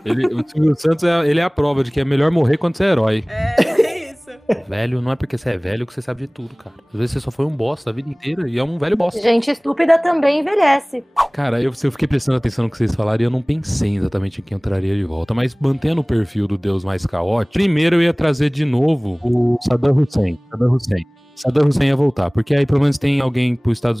Ele, o Silvio Santos é, ele é a prova de que é melhor morrer quando você é herói. É, é isso. Velho, não é porque você é velho que você sabe de tudo, cara. Às vezes você só foi um bosta a vida inteira e é um velho bosta. Gente estúpida também envelhece. Cara, eu, se eu fiquei prestando atenção no que vocês falaram e eu não pensei exatamente em quem eu traria de volta, mas mantendo o perfil do Deus mais caótico, primeiro eu ia trazer de novo o Saddam Hussein. Saddam Hussein. Saddam Hussein ia voltar, porque aí pelo menos tem alguém pros Estados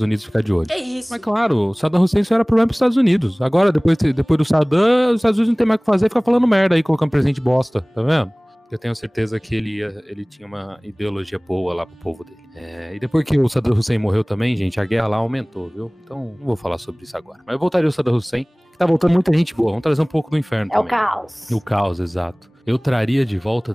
Unidos ficar de olho. É isso. Mas claro, o Saddam Hussein só era problema pros Estados Unidos. Agora, depois, depois do Saddam, os Estados Unidos não tem mais o que fazer, fica falando merda aí, colocando presente bosta, tá vendo? Eu tenho certeza que ele, ia- ele tinha uma ideologia boa lá pro povo dele. É, e depois que o Saddam Hussein morreu também, gente, a guerra lá aumentou, viu? Então, não vou falar sobre isso agora. Mas eu voltaria o Saddam Hussein, que tá voltando muita gente boa. Vamos trazer um pouco do inferno É o também. caos. O caos, exato. Eu traria de volta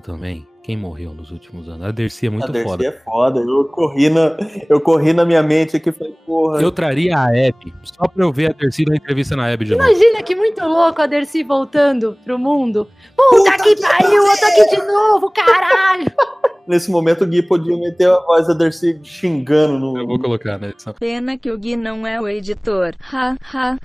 também quem morreu nos últimos anos. A Dercy é muito a Dercy foda. é foda. Eu corri, na, eu corri na minha mente aqui e falei, porra. Eu traria a Abby, só pra eu ver a Dercy na entrevista na Abby de novo. Imagina que muito louco a Dercy voltando pro mundo. Puta, que pariu, eu tô aqui de novo, caralho! Nesse momento o Gui podia meter a voz da Dercy xingando no. Eu vou colocar na edição. Pena que o Gui não é o editor. Ha, ha,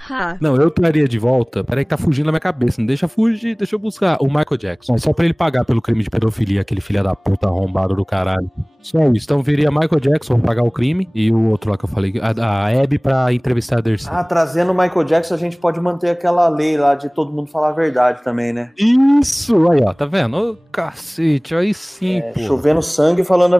ha. Não, eu traria de volta. Peraí que tá fugindo da minha cabeça. Não deixa fugir, deixa eu buscar. O Michael Jackson. Só pra ele pagar pelo crime de pedofilia, aquele filho da puta arrombado do caralho. Só isso. Então viria Michael Jackson pra pagar o crime. E o outro lá que eu falei, a, a Abby pra entrevistar a Dercy. Ah, trazendo o Michael Jackson, a gente pode manter aquela lei lá de todo mundo falar a verdade também, né? Isso! Aí, ó, tá vendo? Ô, cacete, aí sim, É, pô. chovendo sangue e falando a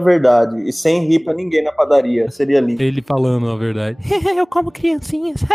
verdade. E sem rir pra ninguém na padaria. Seria lindo. Ele falando a verdade. eu como criancinhas.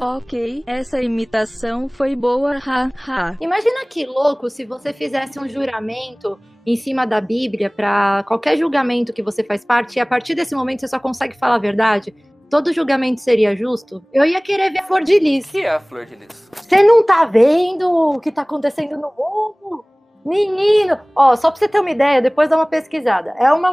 Ok, essa imitação foi boa. Ha, ha. Imagina que louco se você fizesse um juramento em cima da Bíblia pra qualquer julgamento que você faz parte e a partir desse momento você só consegue falar a verdade. Todo julgamento seria justo? Eu ia querer ver a Flor de Lis. O que é a Flor de Lis? Você não tá vendo o que tá acontecendo no mundo? Menino! Ó, só pra você ter uma ideia, depois dá uma pesquisada. É uma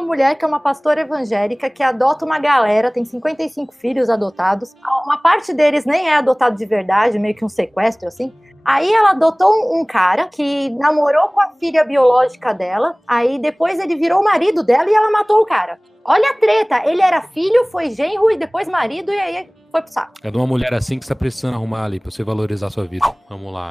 mulher que é uma pastora evangélica que adota uma galera, tem 55 filhos adotados. Uma parte deles nem é adotado de verdade, meio que um sequestro, assim. Aí ela adotou um, cara que namorou com a filha biológica dela. Aí depois ele virou o marido dela e ela matou o cara. Olha a treta. Ele era filho, foi genro e depois marido, e aí foi pro saco. É de uma mulher assim que você tá precisando arrumar ali pra você valorizar a sua vida. Vamos lá,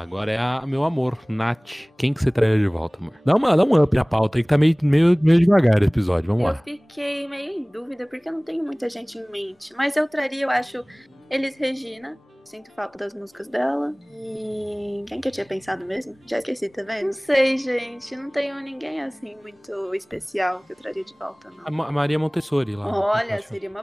agora é a meu amor, Nath. Quem que você traria de volta, amor? Dá, uma, dá um up na pauta aí que tá meio, meio, meio devagar esse episódio. Vamos Eu lá. fiquei meio em dúvida porque eu não tenho muita gente em mente. Mas eu traria, eu acho, Elis Regina. Sinto falta das músicas dela. E quem que eu tinha pensado mesmo? Já esqueci, tá vendo? Não sei, gente. Não tenho ninguém assim muito especial que eu traria de volta, não. A Ma- Maria Montessori lá. Olha, seria uma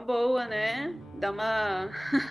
boa, né? Dar uma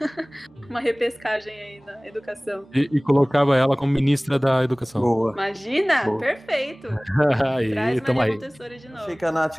uma repescagem aí na educação. E, e colocava ela como ministra da educação. Boa. Imagina? Boa. Perfeito. aí, Traz Maria aí. Montessori de novo. Que a Nath,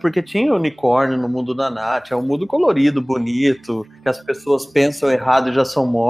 porque tinha unicórnio no mundo da Nath, é um mundo colorido, bonito, que as pessoas pensam errado e já são mortas.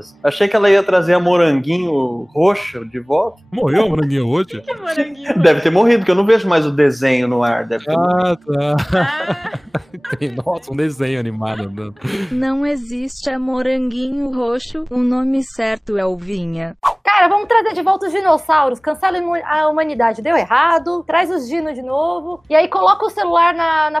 Achei que ela ia trazer a moranguinho roxo de volta. Morreu o moranguinho hoje? Que moranguinho. Deve ter morrido, porque eu não vejo mais o desenho no ar. Deve ter Ah, tá. Ah, Tem, nossa, um desenho animado andando. Não existe a moranguinho roxo, o nome certo é o vinha. Cara, vamos trazer de volta os dinossauros. Cancela a humanidade. Deu errado. Traz os dinos de novo. E aí coloca o celular na, na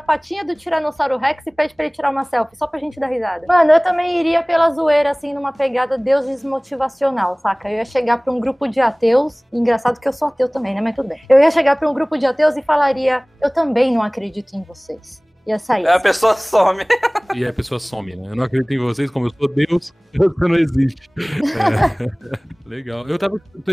patinha do Tiranossauro Rex e pede pra ele tirar uma selfie. Só pra gente dar risada. Mano, eu também iria pela zoeira, assim, numa pegada Deus desmotivacional, saca? Eu ia chegar pra um grupo de ateus. Engraçado que eu sou ateu também, né? Mas tudo bem. Eu ia chegar pra um grupo de ateus e falaria: Eu também não acredito em vocês. Ia sair. É a pessoa some. E a pessoa some, né? Eu não acredito em vocês, como eu sou Deus, você não existe. É. Legal. Eu tava tô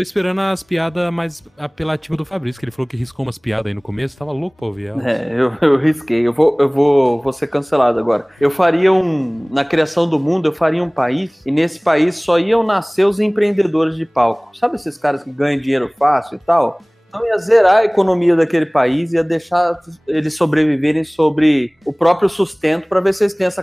esperando as piadas mais apelativas do Fabrício, que ele falou que riscou umas piadas aí no começo. Tava louco pra ouvir ela. É, eu, eu risquei. Eu vou, eu vou, vou ser cancelado agora. Eu faria um. Na criação do mundo, eu faria um país, e nesse país só iam nascer os empreendedores de palco. Sabe esses caras que ganham dinheiro fácil e tal? Então ia zerar a economia daquele país, ia deixar eles sobreviverem sobre o próprio sustento para ver se eles têm essa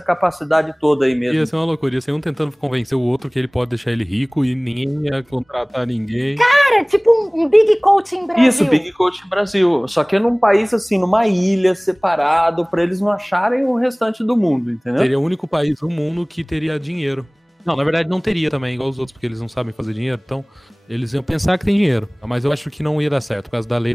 capacidade toda aí mesmo. Ia ser uma loucura, ia ser um tentando convencer o outro que ele pode deixar ele rico e ninguém ia contratar ninguém. Cara, tipo um, um Big Coaching Brasil. Isso, Big Coach Brasil. Só que num país assim, numa ilha, separado, para eles não acharem o restante do mundo, entendeu? Seria o único país no mundo que teria dinheiro. Não, na verdade não teria também, igual os outros, porque eles não sabem fazer dinheiro. Então, eles iam pensar que tem dinheiro. Mas eu acho que não ia dar certo, por causa da lei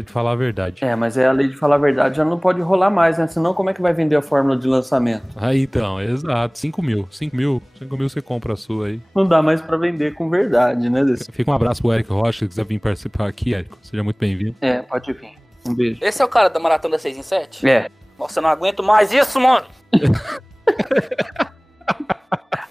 de falar a verdade. É, mas é a lei de falar a verdade, já não pode rolar mais, né? Senão como é que vai vender a fórmula de lançamento? Aí então, exato. 5 mil. 5 mil. 5 mil você compra a sua aí. Não dá mais pra vender com verdade, né? Desse... Fica um abraço pro Eric Rocha, se quiser vir participar aqui, Érico. Seja muito bem-vindo. É, pode vir. Um beijo. Esse é o cara da maratona 6 em 7? É. Nossa, eu não aguento mais isso, mano!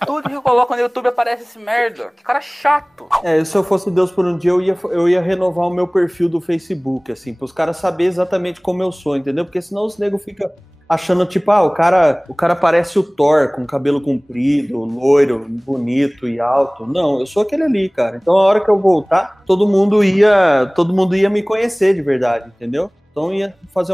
Tudo que eu coloco no YouTube aparece esse merda. Que cara chato. É, se eu fosse Deus por um dia, eu ia, eu ia renovar o meu perfil do Facebook, assim, pros caras saberem exatamente como eu sou, entendeu? Porque senão os negros ficam achando, tipo, ah, o cara, o cara parece o Thor, com cabelo comprido, loiro, bonito e alto. Não, eu sou aquele ali, cara. Então a hora que eu voltar, todo mundo ia, todo mundo ia me conhecer de verdade, entendeu? Então ia fazer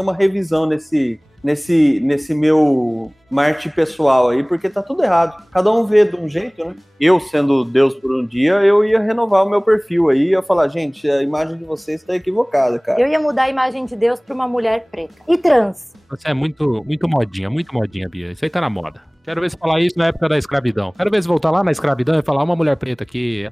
uma revisão nesse nesse nesse meu Marte pessoal aí, porque tá tudo errado. Cada um vê de um jeito, né? Eu sendo Deus por um dia, eu ia renovar o meu perfil aí, ia falar, gente, a imagem de vocês tá equivocada, cara. Eu ia mudar a imagem de Deus pra uma mulher preta. E trans. Você é muito, muito modinha, muito modinha, Bia. Isso aí tá na moda. Quero ver se falar isso na época da escravidão. Quero ver se voltar lá na escravidão e falar uma mulher preta aqui.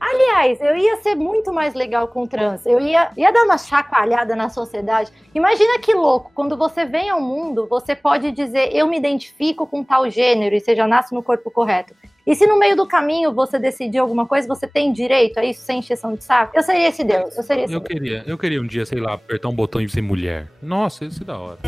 Aliás, eu ia ser muito mais legal com trans. Eu ia, ia dar uma chacoalhada na sociedade. Imagina que louco, quando você vem ao mundo, você pode dizer eu me identifico com tal gênero e você já nasce no corpo correto. E se no meio do caminho você decidir alguma coisa, você tem direito a isso sem encheção de saco? Eu seria esse Deus. Eu seria esse Eu Deus. queria, eu queria um dia, sei lá, apertar um botão e ser mulher. Nossa, isso é da hora.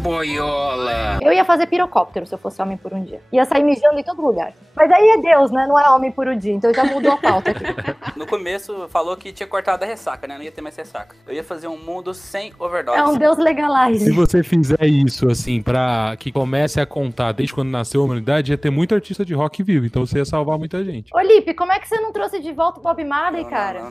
Boiola. Eu ia fazer pirocóptero se eu fosse homem por um dia. Ia sair mijando em todo lugar. Mas aí é Deus, né? Não é homem por um dia. Então já mudou a pauta aqui. No começo falou que tinha cortado a ressaca, né? Não ia ter mais ressaca. Eu ia fazer um mundo sem overdose. É um Deus Se legalize. você fizer isso, assim, pra que comece a contar desde quando nasceu a humanidade, ia ter muito artista de rock vivo. Então você ia salvar muita gente. Ô, Lipe, como é que você não trouxe de volta o Bob Marley, não, cara? Não,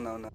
não, não, não.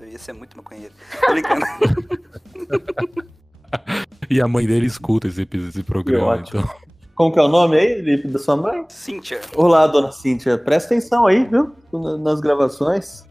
Eu ia ser muito maconheiro. Tô brincando. E a mãe dele escuta esse, esse programa. Então. Como que é o nome aí, Lipe, da sua mãe? Cíntia. Olá, dona Cíntia. Presta atenção aí, viu? Na- Nas gravações.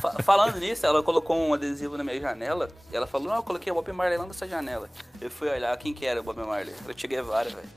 Fa- falando nisso, ela colocou um adesivo na minha janela. E ela falou: Não, eu coloquei o Bob Marley lá nessa janela. Eu fui olhar quem que era o Bob Marley. Era o Che Guevara, velho.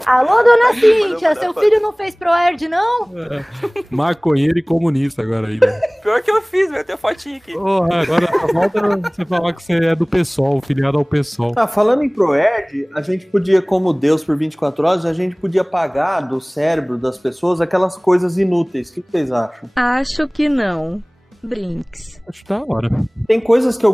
Alô, dona Cíntia, seu filho não fez Proerd, não? É. Maconheiro e comunista agora aí, né? Pior que eu fiz, velho. Tem fotinho aqui. Porra, agora falta você falar que você é do PSOL, filiado ao PSOL. Tá, falando em Proerd, a gente podia, como Deus por 24 horas, a gente podia apagar do cérebro das pessoas aquelas coisas inúteis. O que vocês acham? Acho que não. Brinks. Acho da hora. Tem coisas que eu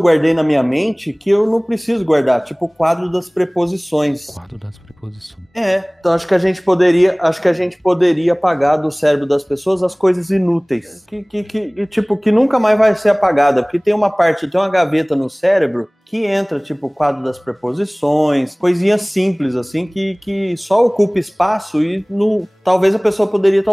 guardei na minha mente que eu não preciso guardar, tipo o quadro das preposições. Quadro das preposições. É, então acho que a gente poderia, acho que a gente poderia apagar do cérebro das pessoas as coisas inúteis, que, que, que tipo que nunca mais vai ser apagada, porque tem uma parte, tem uma gaveta no cérebro que entra, tipo, o quadro das preposições, coisinhas simples, assim, que, que só ocupa espaço e no, talvez a pessoa poderia estar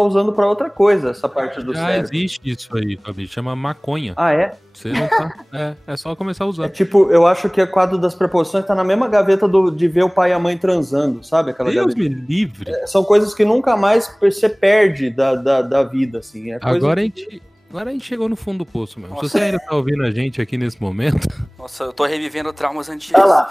usando para outra coisa, essa parte do Já cérebro. existe isso aí, Fabi. Chama maconha. Ah, é? Você não tá. É, é só começar a usar. É tipo, eu acho que o quadro das preposições tá na mesma gaveta do, de ver o pai e a mãe transando, sabe? Aquela Deus gaveta. me livre. É, São coisas que nunca mais você perde da, da, da vida, assim. É coisa Agora a gente. Agora a gente chegou no fundo do poço mesmo. Nossa. Se você ainda tá ouvindo a gente aqui nesse momento, Nossa, eu tô revivendo traumas antigos. Olha lá.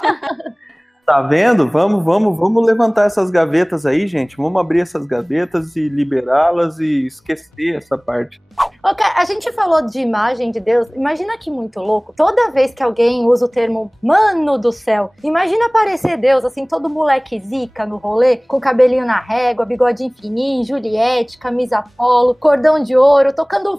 Tá vendo? Vamos, vamos, vamos levantar essas gavetas aí, gente. Vamos abrir essas gavetas e liberá-las e esquecer essa parte. Cara, a gente falou de imagem de Deus. Imagina que muito louco. Toda vez que alguém usa o termo mano do céu, imagina aparecer Deus, assim, todo moleque zica no rolê, com cabelinho na régua, bigodinho fininho, Juliette, camisa polo, cordão de ouro, tocando um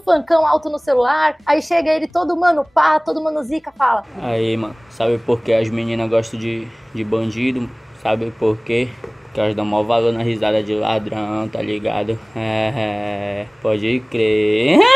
funkão alto no celular. Aí chega ele todo mano pá, todo mano zica, fala: Aí, mano, sabe por que as meninas gostam de, de bandido? Sabe por quê? Porque elas dão maior valor na risada de ladrão, tá ligado? É, é pode crer.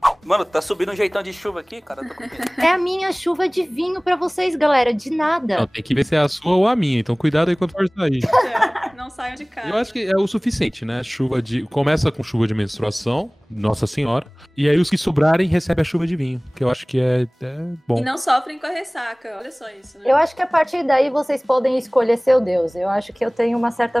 Mano, tá subindo um jeitão de chuva aqui, cara. Eu tô com medo. É a minha chuva de vinho pra vocês, galera, de nada. não, tem que ver se é a sua ou a minha. Então cuidado aí quando for sair. É, não saiam de casa. Eu acho que é o suficiente, né? Chuva de. Começa com chuva de menstruação, Nossa Senhora. E aí os que sobrarem recebem a chuva de vinho. Que eu acho que é, é bom. E não sofrem com a ressaca, olha só isso, né? Eu acho que a partir daí vocês podem escolher seu Deus. Eu acho que eu tenho uma certa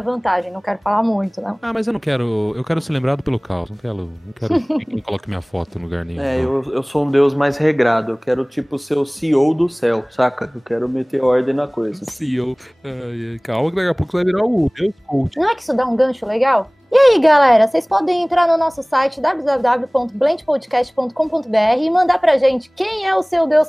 vantagem, não quero falar muito, não. Ah, mas eu não quero. Eu quero ser lembrado pelo caos. Não quero. Não quero que coloque minha foto no lugar nenhum. É, eu, eu sou um deus mais regrado. Eu quero, tipo, ser o CEO do céu, saca? Eu quero meter ordem na coisa. CEO. Ai, calma que daqui a pouco você vai virar o Deus Coach. Não é que isso dá um gancho legal? E aí, galera, vocês podem entrar no nosso site www.blendpodcast.com.br e mandar pra gente quem é o seu Deus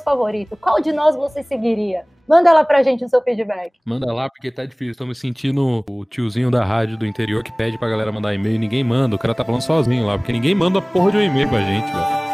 favorito, qual de nós você seguiria. Manda lá pra gente o seu feedback. Manda lá, porque tá difícil. Tô me sentindo o tiozinho da rádio do interior que pede pra galera mandar e-mail e ninguém manda. O cara tá falando sozinho lá, porque ninguém manda porra de um e-mail pra gente, velho.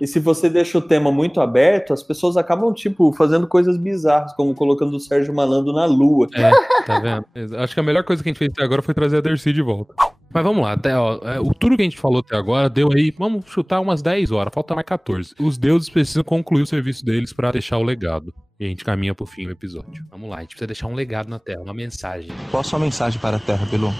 E se você deixa o tema muito aberto, as pessoas acabam, tipo, fazendo coisas bizarras, como colocando o Sérgio Malandro na lua. É, tá vendo? Acho que a melhor coisa que a gente fez até agora foi trazer a Dercy de volta. Mas vamos lá, até, ó, é, o tudo que a gente falou até agora deu aí, vamos chutar umas 10 horas, falta mais 14. Os deuses precisam concluir o serviço deles pra deixar o legado. E a gente caminha pro fim do episódio. Vamos lá, a gente precisa deixar um legado na Terra, uma mensagem. Qual a sua mensagem para a Terra, Belu?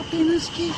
Apenas que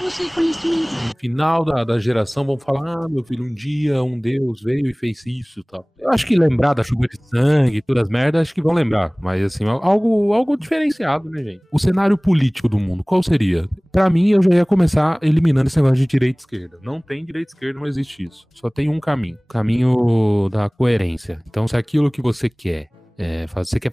você conhecimento. No final da, da geração vão falar: Ah, meu filho, um dia um Deus veio e fez isso tal. Eu acho que lembrar da chuva de sangue todas as merdas, acho que vão lembrar. Mas assim, algo, algo diferenciado, né, gente? O cenário político do mundo, qual seria? Pra mim, eu já ia começar eliminando esse negócio de direita e esquerda. Não tem direita e esquerda, não existe isso. Só tem um caminho: o caminho da coerência. Então, se aquilo que você quer, é, você quer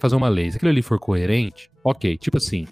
fazer uma lei, se aquilo ali for coerente, ok. Tipo assim,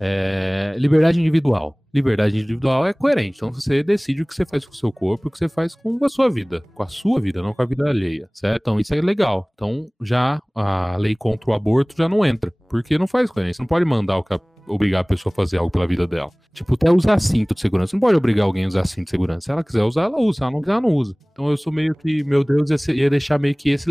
é, liberdade individual. Liberdade individual é coerente. Então você decide o que você faz com o seu corpo, o que você faz com a sua vida. Com a sua vida, não com a vida alheia. Certo? Então isso é legal. Então já a lei contra o aborto já não entra. Porque não faz coerência. Você não pode mandar o que a- obrigar a pessoa a fazer algo pela vida dela. Tipo, até usar cinto de segurança. Você não pode obrigar alguém a usar cinto de segurança. Se ela quiser usar, ela usa. Se ela não quiser, ela não usa. Então eu sou meio que, meu Deus, ia, ser- ia deixar meio que esse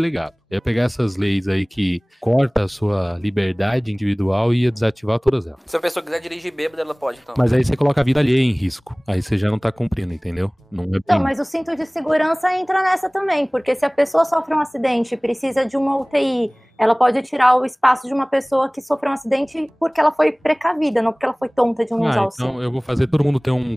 legado. Ia pegar essas leis aí que corta a sua liberdade individual e ia desativar todas elas. Se a pessoa quiser dirigir bêbada, ela pode, então. Mas aí você coloca a vida alheia em risco. Aí você já não tá cumprindo, entendeu? Não é Então, bem... mas o cinto de segurança entra nessa também, porque se a pessoa sofre um acidente e precisa de uma UTI, ela pode tirar o espaço de uma pessoa que sofreu um acidente porque ela foi precavida, não porque ela foi tonta de não usar Ah, o cinto. então eu vou fazer todo mundo ter um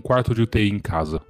quarto de UTI em casa.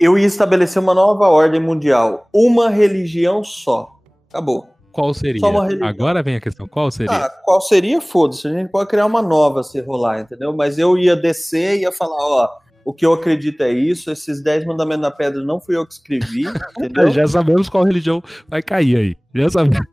Eu ia estabelecer uma nova ordem mundial. Uma religião só. Acabou. Qual seria? Agora vem a questão, qual seria? Ah, qual seria? Foda-se. A gente pode criar uma nova se rolar, entendeu? Mas eu ia descer e ia falar, ó, o que eu acredito é isso, esses 10 mandamentos na pedra não fui eu que escrevi, entendeu? Já sabemos qual religião vai cair aí. Já sabemos.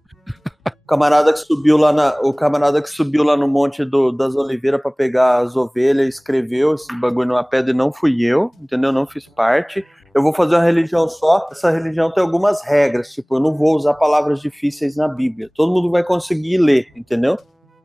O camarada que subiu lá na, o camarada que subiu lá no Monte do- das Oliveiras pra pegar as ovelhas, escreveu esse bagulho numa pedra e não fui eu, entendeu? Não fiz parte. Eu vou fazer uma religião só. Essa religião tem algumas regras, tipo, eu não vou usar palavras difíceis na Bíblia. Todo mundo vai conseguir ler, entendeu?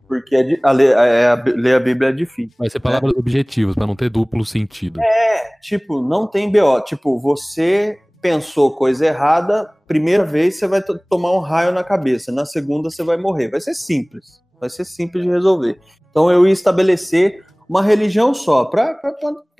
Porque é di- a ler, é- a- ler a Bíblia é difícil. Vai ser palavras objetivas, pra não ter duplo sentido. É, tipo, não tem BO. Tipo, você pensou coisa errada, primeira vez você vai to- tomar um raio na cabeça, na segunda você vai morrer. Vai ser simples. Vai ser simples de resolver. Então eu ia estabelecer uma religião só, pra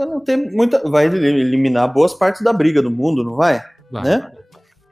não ter muita. Vai eliminar boas partes da briga do mundo, não vai? Vai. Né?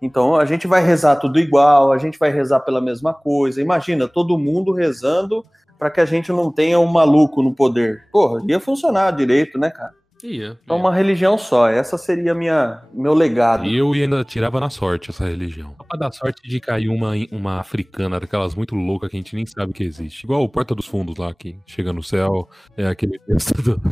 Então a gente vai rezar tudo igual, a gente vai rezar pela mesma coisa. Imagina, todo mundo rezando para que a gente não tenha um maluco no poder. Porra, ia funcionar direito, né, cara? Ia. Então, uma religião só. Essa seria minha meu legado. E eu ainda tirava na sorte essa religião. Só pra dar sorte de cair uma, uma africana, daquelas muito loucas que a gente nem sabe que existe. Igual o Porta dos Fundos lá, que chega no céu, é aquele texto tudo,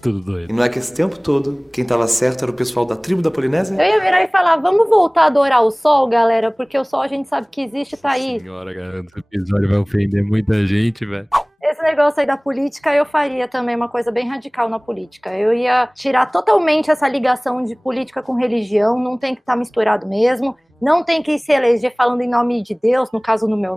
tudo doido. E não é que esse tempo todo, quem tava certo era o pessoal da tribo da Polinésia? Eu ia virar e falar, vamos voltar a adorar o sol, galera, porque o sol a gente sabe que existe, tá aí. Senhora, cara, esse episódio vai ofender muita gente, velho. Esse negócio aí da política, eu faria também uma coisa bem radical na política. Eu ia tirar totalmente essa ligação de política com religião, não tem que estar misturado mesmo. Não tem que se eleger falando em nome de Deus, no caso no meu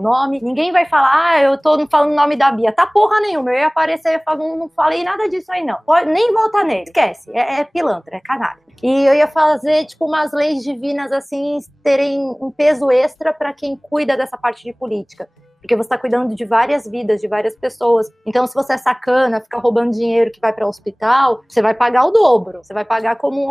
nome. Ninguém vai falar, ah, eu tô falando o nome da Bia. Tá porra nenhuma. Eu ia aparecer e falar, não, falei nada disso aí, não. Pode, nem voltar nele. Esquece. É, é pilantra, é canalha. E eu ia fazer, tipo, umas leis divinas, assim, terem um peso extra para quem cuida dessa parte de política. Porque você está cuidando de várias vidas, de várias pessoas. Então, se você é sacana, fica roubando dinheiro que vai para o hospital, você vai pagar o dobro. Você vai pagar como um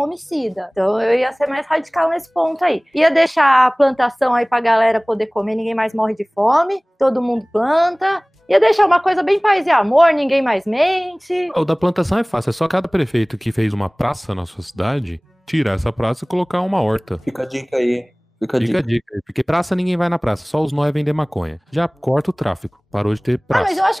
homicida. Então, eu ia ser mais radical nesse ponto aí. Ia deixar a plantação aí pra galera poder comer, ninguém mais morre de fome, todo mundo planta. Ia deixar uma coisa bem paz e amor, ninguém mais mente. O da plantação é fácil, é só cada prefeito que fez uma praça na sua cidade tirar essa praça e colocar uma horta. Fica a dica aí. Fica a Fica a dica. dica porque praça ninguém vai na praça, só os nóia vender maconha. Já corta o tráfico, parou de ter Ah, praça. mas eu acho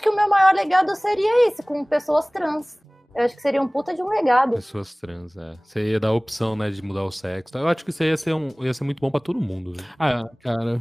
que o meu maior legado seria esse, com pessoas trans. Eu acho que seria um puta de um legado. Pessoas trans, é. Você ia dar a opção, né, de mudar o sexo. Eu acho que isso ia ser, um, ia ser muito bom pra todo mundo. viu? Ah, cara.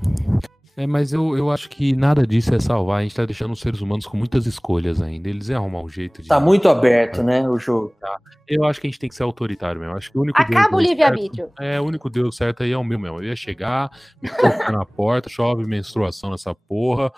É, mas eu, eu acho que nada disso é salvar. A gente tá deixando os seres humanos com muitas escolhas ainda. Eles iam arrumar um jeito de. Tá muito aberto, né, o jogo. Tá. Eu acho que a gente tem que ser autoritário mesmo. Eu Acho que o único Acaba o Deus livre-arbítrio. certo- É, o único Deus certo aí é o meu mesmo. Eu ia chegar, me colocar na porta, chove menstruação nessa porra,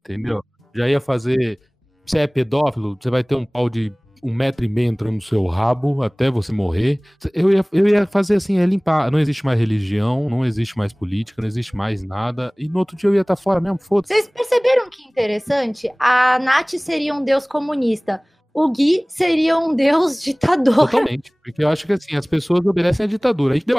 entendeu? Já ia fazer. Você é pedófilo, você vai ter um pau de um metro e meio entrando no seu rabo até você morrer. Eu ia, eu ia fazer assim, é limpar. Não existe mais religião, não existe mais política, não existe mais nada. E no outro dia eu ia estar fora mesmo, foda-se. Vocês perceberam que interessante? A Nath seria um deus comunista. O Gui seria um deus ditador. Totalmente. Porque eu acho que assim, as pessoas obedecem à ditadura. A gente deu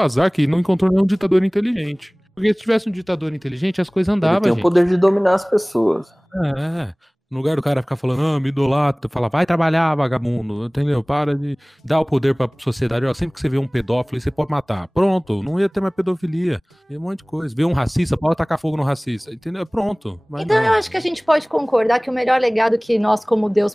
azar que não encontrou nenhum ditador inteligente. Porque se tivesse um ditador inteligente, as coisas Ele andavam. tem o gente. poder de dominar as pessoas. É. No lugar do cara ficar falando, ah, me idolatra, fala, vai trabalhar, vagabundo, entendeu? Para de dar o poder pra sociedade. Ó, sempre que você vê um pedófilo, você pode matar. Pronto, não ia ter mais pedofilia. E um monte de coisa. Vê um racista, pode tacar fogo no racista, entendeu? Pronto. Então não. eu acho que a gente pode concordar que o melhor legado que nós, como Deus,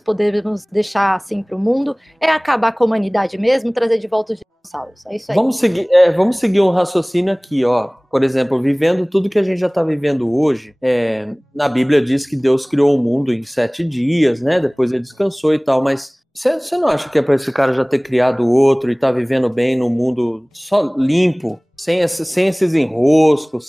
podemos deixar assim pro mundo é acabar com a humanidade mesmo, trazer de volta os dinossauros. É isso aí. Vamos seguir, é, vamos seguir um raciocínio aqui, ó. Por exemplo, vivendo tudo que a gente já está vivendo hoje, é, na Bíblia diz que Deus criou o mundo em sete dias, né? Depois ele descansou e tal, mas você não acha que é para esse cara já ter criado outro e tá vivendo bem num mundo só limpo, sem, esse- sem esses enroscos,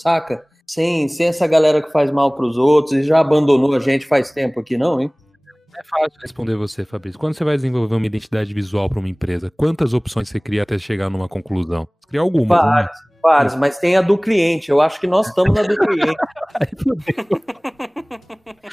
saca? Sem, sem essa galera que faz mal pros outros e já abandonou a gente faz tempo aqui, não, hein? É fácil responder você, Fabrício. Quando você vai desenvolver uma identidade visual para uma empresa, quantas opções você cria até chegar numa conclusão? Você cria alguma. né? Várias, várias, mas tem a do cliente. Eu acho que nós estamos na do cliente.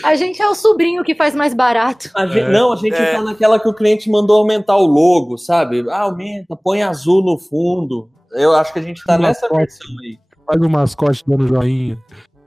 A gente é o sobrinho que faz mais barato. A gente- Não, a gente É. tá naquela que o cliente mandou aumentar o logo, sabe? Ah, aumenta, põe azul no fundo. Eu acho que a gente tá Uma nessa versão aí. Faz o mascote dando joinha.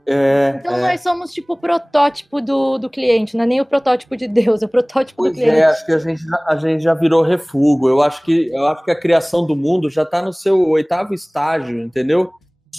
É, Então é. nós somos tipo o protótipo do, do cliente, não é nem o protótipo de Deus, é o protótipo do Pois cliente. é, acho que a gente, já- a gente já virou refúgio. Eu acho que eu acho que a criação do mundo já tá no seu oitavo estágio, entendeu?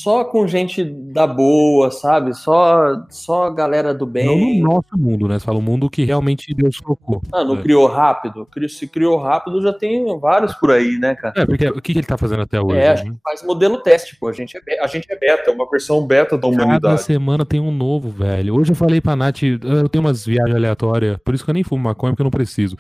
Só com gente da boa, sabe? Só, só galera do Não bem. no nosso mundo, né? Você fala o mundo que realmente Deus colocou. Ah, não É. criou rápido? Se criou rápido, já tem vários por aí, né, cara? É, porque o que ele tá fazendo até hoje? É, a né? gente faz modelo teste, pô. A gente é, a gente é beta, é uma versão beta da Cada humanidade. semana tem um novo, velho. Hoje eu falei pra Nath, eu tenho umas viagens aleatórias, por isso que eu nem fumo maconha, porque eu não preciso.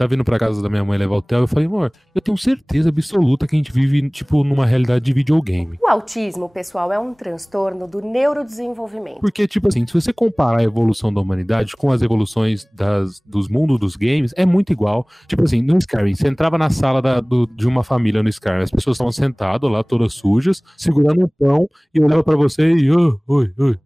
Tá vindo pra casa da minha mãe levar o hotel, eu falei, amor, eu tenho certeza absoluta que a gente vive, tipo, numa realidade de videogame. O autismo, pessoal, é um transtorno do neurodesenvolvimento. Porque, tipo assim, se você comparar a evolução da humanidade com as evoluções das, dos mundos dos games, é muito igual. Tipo assim, no Skyrim, você entrava na sala da- do- de uma família no Skyrim, as pessoas estavam sentadas lá, todas sujas, segurando um pão, e olhava pra você e, "Oi, oi, oi",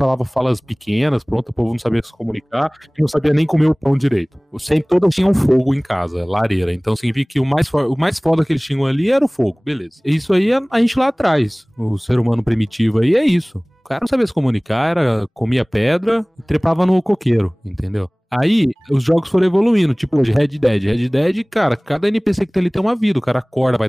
falava falas pequenas, pronto, o povo não sabia se comunicar, não sabia nem comer o pão direito. Sempre todas tinham fogo em casa, lareira. Então significa que o mais, o mais foda que eles tinham ali era o fogo, beleza. Isso aí é a gente lá atrás, o ser humano primitivo aí é isso. Cara não sabia se comunicar, era, comia pedra e trepava no coqueiro, entendeu? Aí, os jogos foram evoluindo, tipo hoje, Red Dead. Red Dead, cara, cada NPC que tem ali tem uma vida. O cara acorda, vai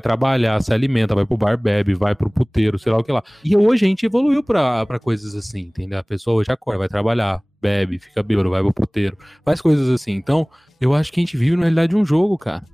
trabalhar, se alimenta, vai pro bar, bebe, vai pro puteiro, sei lá o que lá. E hoje a gente evoluiu pra, pra coisas assim, entendeu? A pessoa hoje acorda, vai trabalhar, bebe, fica bêbado, vai pro puteiro, faz coisas assim. Então, eu acho que a gente vive na realidade de um jogo, cara.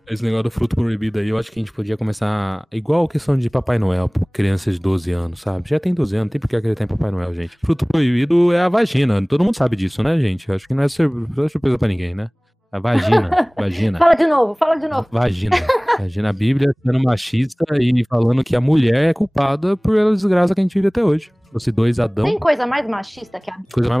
Esse negócio do fruto proibido aí, eu acho que a gente podia começar. Igual a questão de Papai Noel, pra crianças de 12 anos, sabe? Já tem 12 anos, não tem por que acreditar em Papai Noel, gente. Fruto proibido é a vagina. Todo mundo sabe disso, né, gente? Eu acho que não é é surpresa pra ninguém, né? A vagina. vagina. Fala de novo, fala de novo. Vagina. Vagina, a Bíblia sendo machista e falando que a mulher é culpada por a desgraça que a gente vive até hoje. Se fosse dois Adão, Tem coisa mais machista que a, coisa mais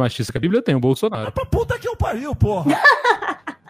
machista que a Bíblia tem, o Bolsonaro. Puta que eu pariu, porra!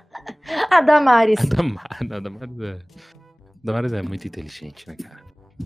a Damares. A Damares, a Damares é. a Damares é muito inteligente, né, cara?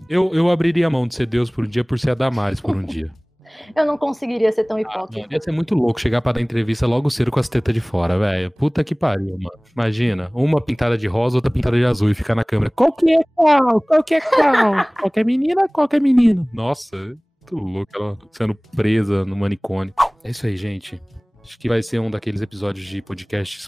Eu, eu abriria a mão de ser Deus por um dia por ser a Damares por um dia. Eu não conseguiria ser tão hipócrita. Ia ser muito louco chegar pra dar entrevista logo cedo com as tetas de fora, velho. Puta que pariu, mano. Imagina, uma pintada de rosa, outra pintada de azul e ficar na câmera. Qual que é qual? Qual que é qual? Qualquer menina, qualquer menino. Nossa, muito louco ela sendo presa no manicômio. É isso aí, gente. Acho que vai ser um daqueles episódios de podcasts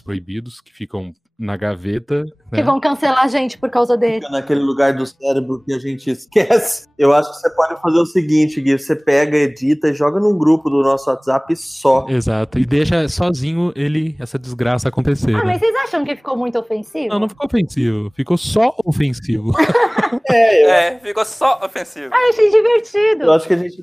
proibidos que ficam na gaveta. Que né? vão cancelar a gente por causa dele. Fica naquele lugar do cérebro que a gente esquece. Eu acho que você pode fazer o seguinte, Gui. Você pega, edita e joga num grupo do nosso WhatsApp só. Exato. E deixa sozinho ele, essa desgraça acontecer. Ah, né? mas vocês acham que ficou muito ofensivo? Não, não ficou ofensivo. Ficou só ofensivo. É, ficou só ofensivo. Ah, achei divertido. Eu acho que a gente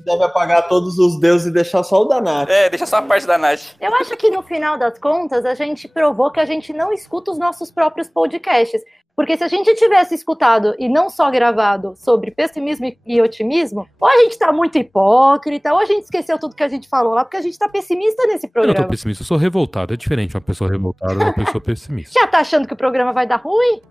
deve apagar todos os deuses e deixar só o da Nath. É, deixa só a parte da Nath. Eu acho que no final das contas a gente provou que a gente não escuta os nossos próprios podcasts. Porque se a gente tivesse escutado e não só gravado sobre pessimismo e- otimismo, ou a gente tá muito hipócrita, ou a gente esqueceu tudo que a gente falou lá, porque a gente tá pessimista nesse Eu não tô programa. pessimista, eu sou revoltado. É diferente uma pessoa revoltada de uma pessoa pessimista. Já tá achando que o programa vai dar ruim?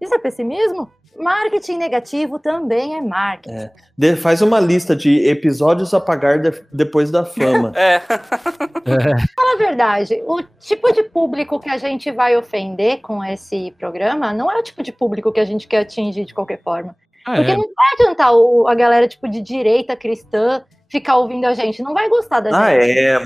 Isso é pessimismo? Marketing negativo também é marketing. É. De- faz uma lista de episódios a pagar de- depois da fama. É. Fala a verdade, o tipo de público que a gente vai ofender com esse programa não é o tipo de público que a gente quer atingir de qualquer forma. Ah, Porque é. não vai adiantar o- a galera tipo de direita cristã ficar ouvindo a gente, não vai gostar da Ah, gente. é,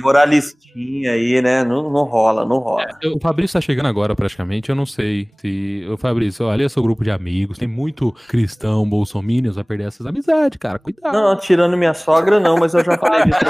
moralistinha aí, né? Não, não rola, não rola. Eu- O Fabrício tá chegando agora, praticamente. Eu não sei se. Ô, Fabrício, olha seu grupo de amigos. Tem muito cristão, bolsominions, vai perder essas amizades, cara. Cuidado. Não, tirando minha sogra, não, mas eu já falei disso.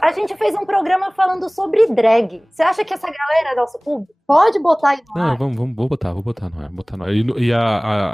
A gente fez um programa falando sobre drag. Você acha que essa galera é nosso público? Pode botar aí no Não, vamos, vamos, vou botar, vou botar no ar, botar no ar. E, e a,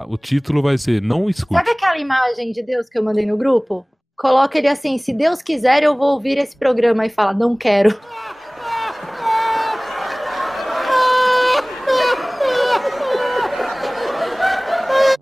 a- o título vai ser Não Escute. Sabe aquela imagem de Deus que eu mandei no grupo? Coloca ele assim, se Deus quiser, eu vou ouvir esse programa e fala, não quero.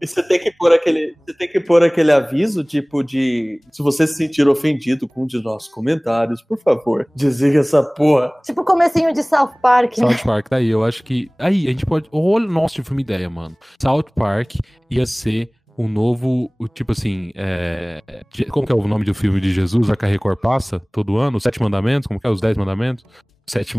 E você tem que pôr aquele, você tem que pôr aquele aviso, tipo de, se você se sentir ofendido com um de nossos comentários, por favor, desliga essa porra. Tipo o comecinho de South Park, né? South Park, daí eu acho que. Aí, a gente pode. Olha, nossa, tive uma ideia, mano. South Park ia ser um novo. Tipo assim. É, como que é o nome do filme de Jesus? A Record passa todo ano? Os Sete Mandamentos? Como que é? Os Dez Mandamentos? Sete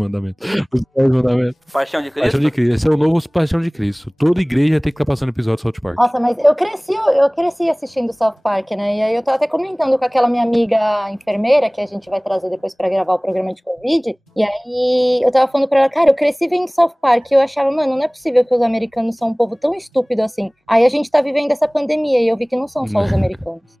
Mandamentos. Os Dez Mandamentos. Paixão de Cristo. Paixão de Cristo. Esse é o novo Paixão de Cristo. Toda igreja tem que estar passando episódio de South Park. Nossa, mas eu cresci, eu cresci assistindo South Park, né? E aí eu tava até comentando com aquela minha amiga enfermeira, que a gente vai trazer depois pra gravar o programa de Covid. E aí eu tava falando pra ela, cara, eu cresci vendo South Park e eu achava, mano, não é possível que os americanos são um povo tão estúpido assim. Aí a gente tá vivendo essa pandemia e eu vi que não são só os americanos.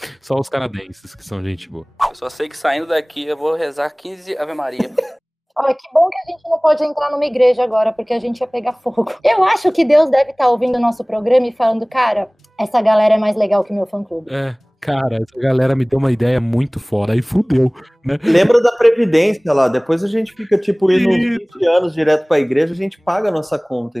Só os canadenses que são gente boa. Eu só sei que saindo daqui eu vou rezar 15 Ave Maria. Olha, que bom que a gente não pode entrar numa igreja agora, porque a gente ia pegar fogo. Eu acho que Deus deve estar ouvindo o nosso programa e falando, cara, essa galera é mais legal que meu fã-clube. É, cara, essa galera me deu uma ideia muito foda. Aí fudeu, né? Lembra da Previdência lá, depois a gente fica, tipo, indo uns 20 anos direto pra igreja, a gente paga a nossa conta, É,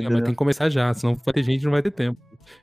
entendeu? mas tem que começar já, senão vai ter gente que não vai ter tempo.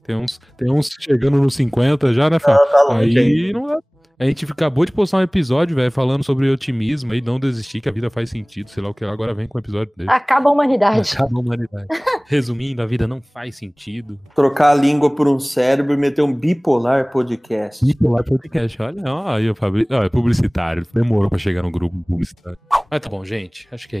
Tem uns, tem uns chegando nos 50 já, né, Fá? Ah, tá Aí não dá. A gente acabou de postar um episódio, velho, falando sobre otimismo e não desistir, que a vida faz sentido, sei lá o que. Agora vem com o episódio dele. Acaba a humanidade. Acaba a humanidade. Resumindo, a vida não faz sentido. Trocar a língua por um cérebro e meter um bipolar podcast. Bipolar Podcast, olha, ó, aí o Fabrício. É publicitário. Demorou pra chegar no grupo publicitário. Mas tá bom, gente. Acho que é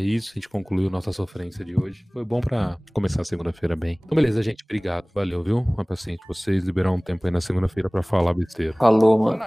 isso. A gente concluiu nossa sofrência de hoje. Foi bom pra começar a segunda-feira bem. Então, beleza, gente. Obrigado. Valeu, viu? Uma paciente. Vocês liberaram um tempo aí na segunda-feira pra falar besteira. Falou, mano.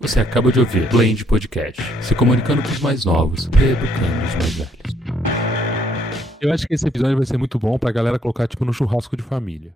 Você acaba de ouvir Blend Podcast. Se comunicando com os mais novos, reeducando os mais velhos. Eu acho que esse episódio vai ser muito bom pra galera colocar, tipo, no churrasco de família.